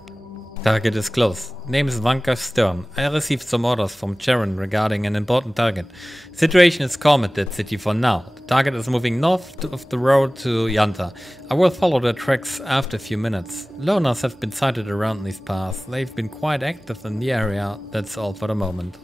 Target is close. Name is Vanka Stern. I received some orders from Sharon regarding an important target. Situation is calm at that city for now. The target is moving north of the road to Yanta. I will follow their tracks after a few minutes. Loners have been sighted around these paths. They've been quite active in the area. That's all for the moment.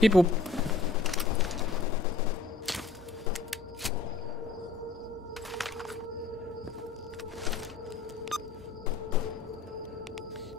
Beep boop.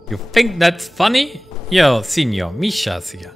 You think that's funny? Yo, Senior, Misha's here.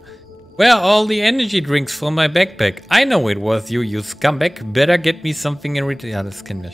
Where are all the energy drinks from my backpack? I know it was you, you scumbag. Better get me something in return. Das kennen.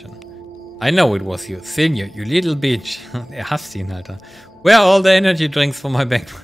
I know it was you. Senior, you little bitch. er hasst ihn, Alter. Where are all the energy drinks from my backpack?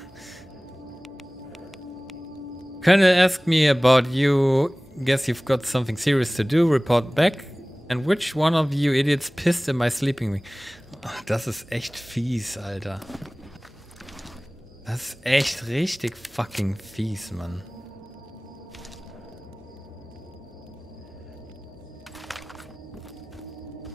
Colonel asked me about you. Guess you've got something serious to do. Report back. And which one of you idiots pissed in my sleeping bag? Das ist echt fies, Alter. Das ist echt richtig fucking fies, Mann.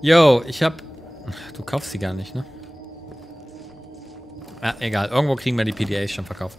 Yo, ich hab... Du kaufst sie gar nicht, ne? Ah, egal. Irgendwo kriegen wir die PDAs schon verkauft.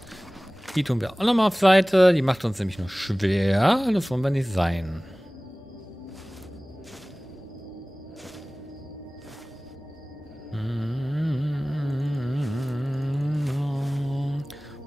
Die tun wir auch nochmal auf Seite. Die macht uns nämlich nur schwer. Das wollen wir nicht sein.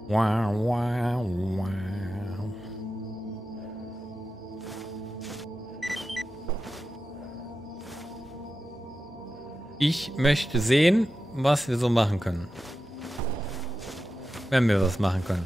Wow, wow, wow. Ich möchte sehen, was wir so machen können. Wenn wir was machen können.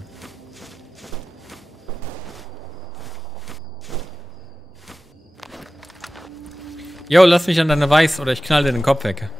Jo, lass mich an deine Weiß oder ich knall dir den Kopf weg.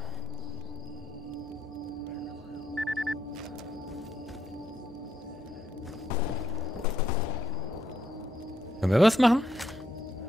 Können wir was machen?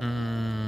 Mm,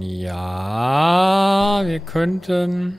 ja, wir könnten...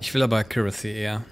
Ich will aber Accuracy eher.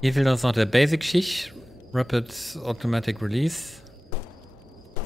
Hier fehlt uns noch der Basic-Schicht. Rapid Automatic Release.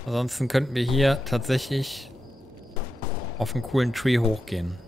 Ansonsten könnten wir hier tatsächlich auf einen coolen Tree hochgehen.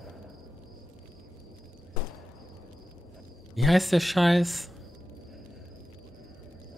Wie heißt der Scheiß?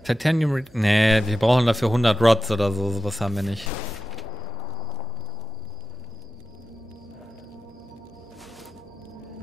Titanium... Nee, wir brauchen dafür 100 Rods oder so. Sowas haben wir nicht.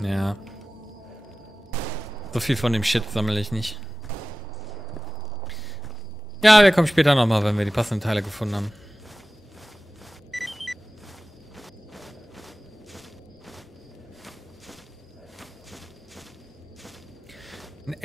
Ja. So viel von dem Shit sammle ich nicht. Ja, wir kommen später nochmal, wenn wir die passenden Teile gefunden haben.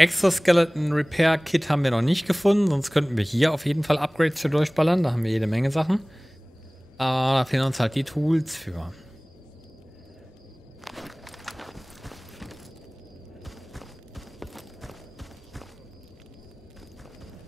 Exoskeleton Repair Kit haben wir noch nicht gefunden, sonst könnten wir hier auf jeden Fall Upgrades für durchballern. Da haben wir jede Menge Sachen. Aber da fehlen uns halt die Tools für.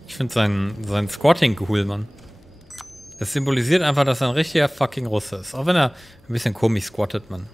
Ich finde sein, sein Squatting cool, Mann. Das symbolisiert einfach, dass er ein richtiger fucking Russe ist. Auch wenn er ein bisschen komisch squattet, Mann.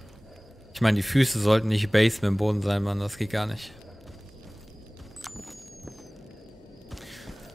Ich meine, die Füße sollten nicht base mit dem Boden sein, Mann. Das geht gar nicht.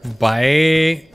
Wobei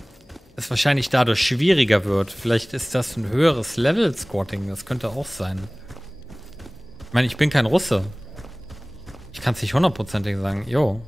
es wahrscheinlich dadurch schwieriger wird. Vielleicht ist das ein höheres Level Squatting. Das könnte auch sein. Ich meine, ich bin kein Russe. Ich kann es nicht hundertprozentig sagen. Jo.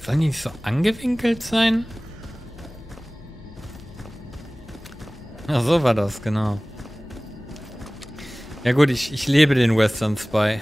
Sollen die nicht so angewinkelt sein? Ach, so war das, genau. Ja gut, ich, ich lebe den Western Spy.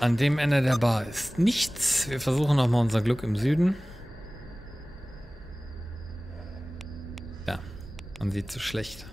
An dem Ende der Bar ist nichts. Wir versuchen nochmal unser Glück im Süden. Ja, man sieht so schlecht.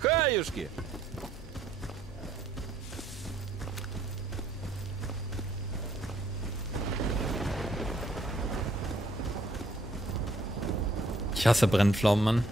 Хаюшки! Ich hasse Brennpflaumen, Mann.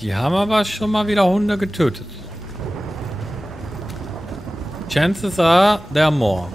Die haben aber schon mal wieder Hunde getötet. Chances are there are more.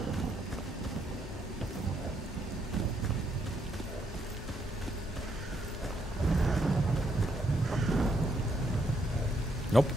Nope.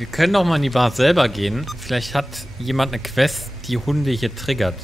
Wir können doch mal in die Bar selber gehen. Vielleicht hat jemand eine Quest, die Hunde hier triggert.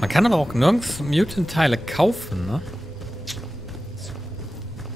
Man kann aber auch nirgends Mutant-Teile kaufen, ne?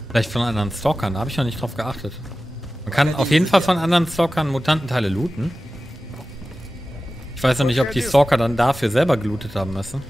Vielleicht von anderen Stalkern, da habe ich noch nicht drauf geachtet. Man kann auf jeden Fall von anderen Stalkern Mutantenteile looten. Ich weiß noch nicht, ob die Stalker dann dafür selber gelootet haben müssen.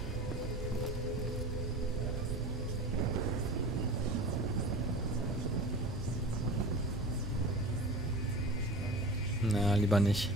Na, lieber nicht.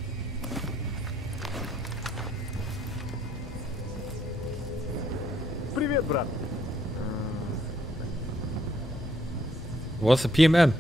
Привет, брат. Wo ist der PMM?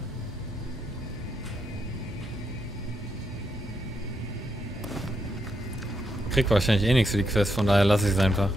Krieg wahrscheinlich eh nichts für die Quest, von daher lasse ich es einfach.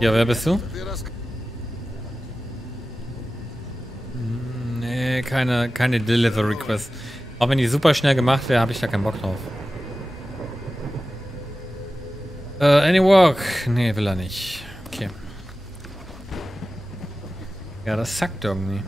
Ja, wer bist du? Hm, Nee, keine, keine Delivery Quest. Auch wenn die super schnell gemacht wäre, habe ich da keinen Bock drauf. Äh, any work? Nee, will er nicht. Okay. Ja, das sackt irgendwie.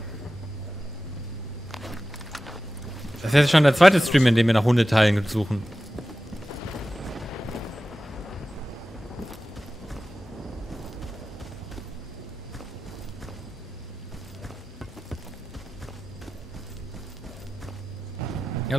Das ist jetzt schon der zweite Stream, in dem wir nach Hundeteilen suchen.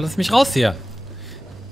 Lass mich raus hier.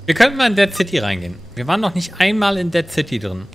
Wir könnten mal in Dead City reingehen. Wir waren noch nicht einmal in Dead City drin.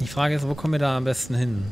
Die Frage ist, wo kommen wir da am besten hin?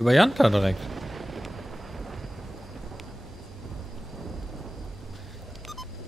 Über Janta direkt.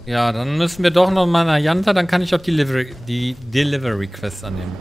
Ja, dann müssen wir doch noch mal nach Janta, dann kann ich auch die Delivery, die Delivery Quest annehmen.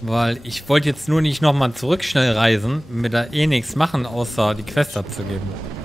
Weil ich wollte jetzt nur nicht nochmal zurück schnell reisen, wir da eh nichts machen, außer die Quest abzugeben.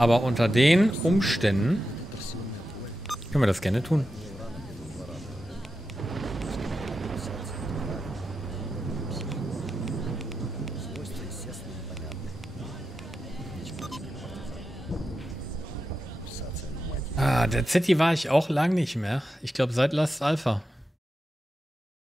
Aber unter den Umständen können wir das gerne tun. Ah, der City war ich auch lang nicht mehr. Ich glaube seit Last Alpha.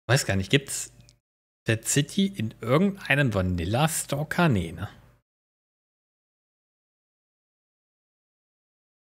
Weiß gar nicht, gibt's der City in irgendeinem Vanilla Stalker? Nee, ne?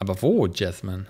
Aber wo, Jasmine?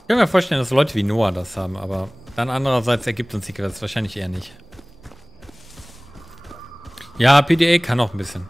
Ich kann mir vorstellen, dass Leute wie Noah das haben, aber dann andererseits ergibt uns die Quest wahrscheinlich eher nicht. Ja, PDA kann auch ein bisschen.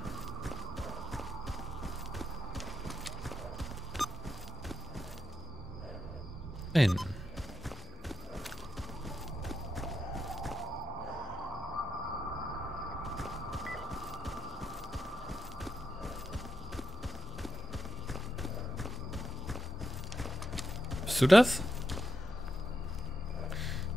Da hinten. Du das?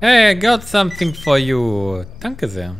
Hey, I got something for you. Danke sehr.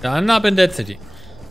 Dann ab in Dead City.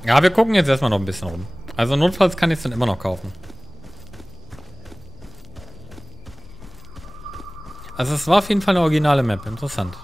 Ja, wir gucken jetzt erstmal noch ein bisschen rum. Also notfalls kann ich es dann immer noch kaufen. Also es war auf jeden Fall eine originale Map. Interessant.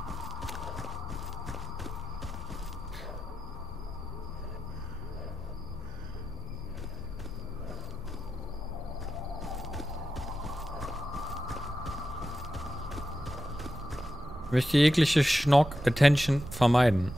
Möchte jegliche Schnock-Attention vermeiden.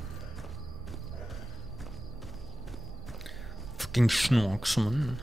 Fucking Schnorks, Mann.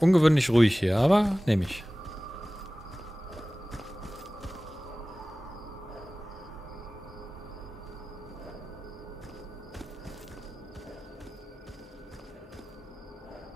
Ungewöhnlich ruhig hier, aber nehme ich.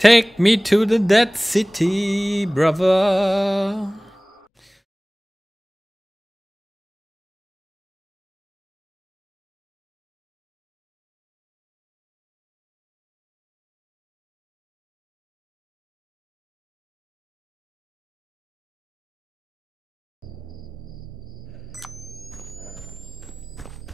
Take me to the dead city, brother.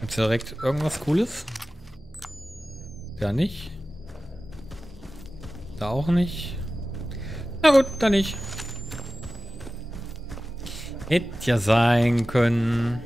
Gibt's direkt irgendwas Cooles? Gar nicht. Da auch nicht. Na gut, dann nicht. Hätte ja sein können.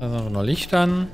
Da sind noch Licht an.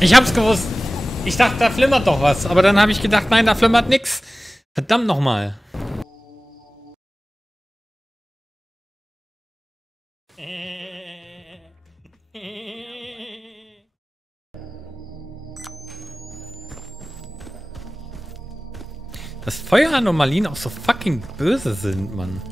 Ich hab's gewusst. Ich dachte, da flimmert doch was. Aber dann habe ich gedacht, nein, da flimmert nix. Verdammt nochmal. Feueranomalien auch so fucking böse sind, Mann.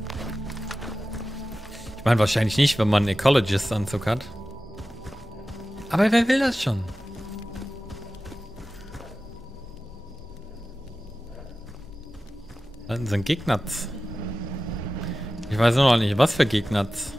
Ich meine wahrscheinlich nicht, wenn man einen Ecologist-Anzug hat. Aber wer will das schon? Da sind Gegners. Ich weiß noch nicht, was für Gegners.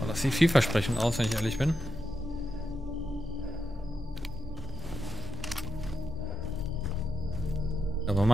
Oh, das sieht vielversprechend aus, wenn ich ehrlich bin.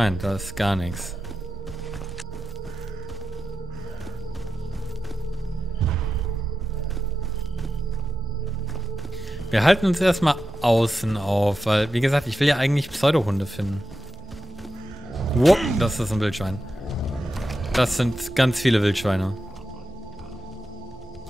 Meint, da ist gar nichts. Wir halten uns erstmal außen auf, weil, wie gesagt, ich will ja eigentlich Pseudohunde finden. Wow, das ist ein Wildschwein. Das sind ganz viele Wildschweine.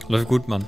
Läuft gut, Mann.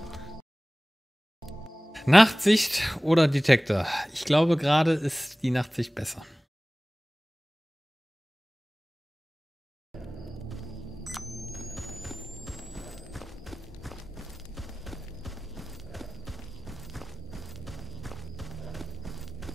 Nachtsicht oder Detektor? Ich glaube, gerade ist die Nachtsicht besser.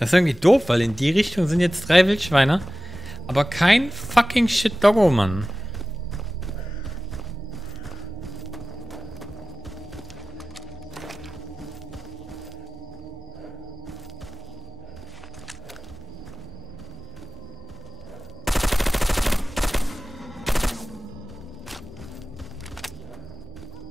Das ist irgendwie doof, weil in die Richtung sind jetzt drei Wildschweine. Aber kein fucking Shit Doggo, Mann.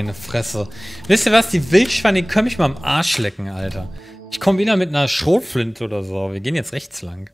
Meine Fresse. Wisst ihr was? Die Wildschweine die können mich mal am Arsch lecken, Alter. Ich komme wieder mit einer Schrotflinte oder so. Wir gehen jetzt rechts lang.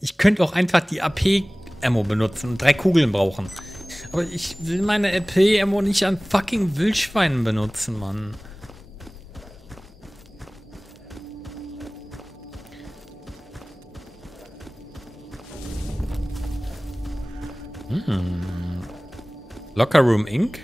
Ich könnte auch einfach die AP-Ammo benutzen und drei Kugeln brauchen. Aber ich will meine AP-Ammo nicht an fucking Wildschweinen benutzen, Mann. Hm. Locker Room Inc.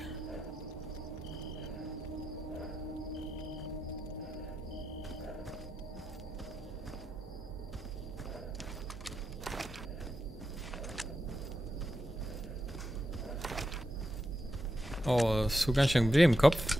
Oh, das ist so ganz schön weh im Kopf.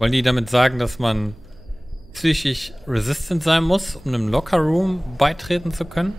Wollen die damit sagen, dass man psychisch resistant sein muss, um einem Locker Room beitreten zu können?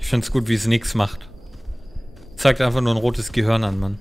Ich find's gut, wie es nichts macht. Zeigt einfach nur ein rotes Gehirn an, Mann.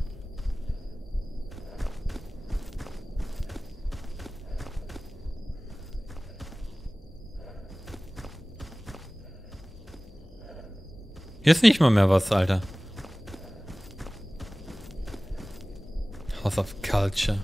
Hier ist nicht mal mehr was, Alter. House of Culture.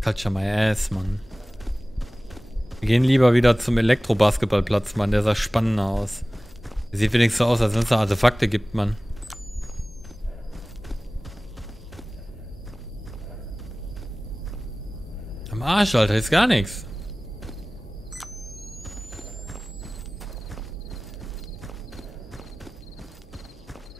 Culture my ass, Mann. Wir gehen lieber wieder zum Elektrobasketballplatz, Mann. Der sah spannender aus. Sieht wenigstens so aus, als wenn es da Artefakte gibt, Mann. Am Arsch, Alter, ist gar nichts.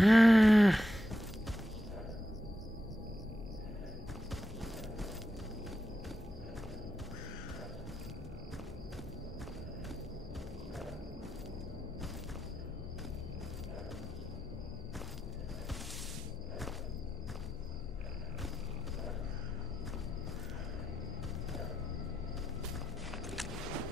Ah.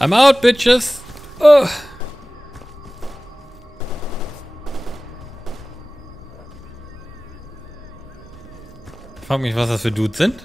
I'm out, bitches. Oh. Frag mich, was das für Dudes sind.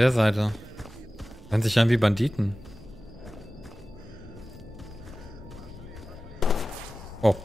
Der Seite. Hören sich an wie Banditen. Oh.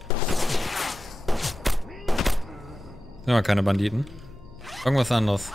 Sind aber keine Banditen. Irgendwas anderes.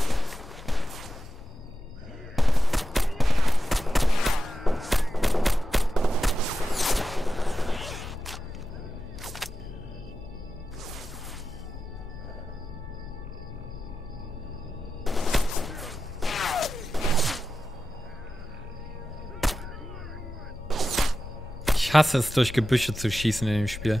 Ich hasse es, durch Gebüsche zu schießen in dem Spiel.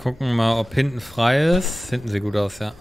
Gucken mal, ob hinten frei ist. Hinten sieht gut aus, ja.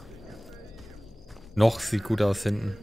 Noch sieht gut aus hinten.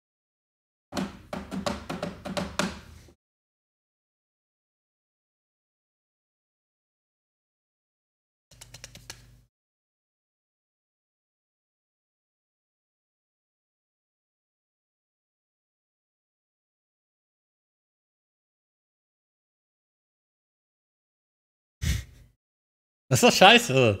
Das ist doch scheiße.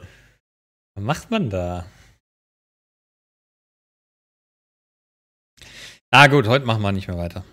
Was macht man da? Ah gut, heute machen wir nicht mehr weiter.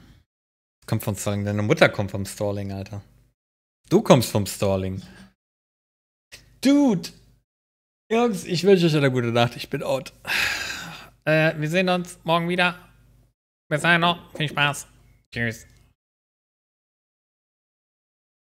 Kommt vom Stalling. Deine Mutter kommt vom Stalling, Alter. Du kommst vom Stalling. Dude! Jungs, ich wünsche euch eine gute Nacht. Ich bin out. Äh, wir sehen uns morgen wieder. Bis dahin noch. Viel Spaß. Tschüss.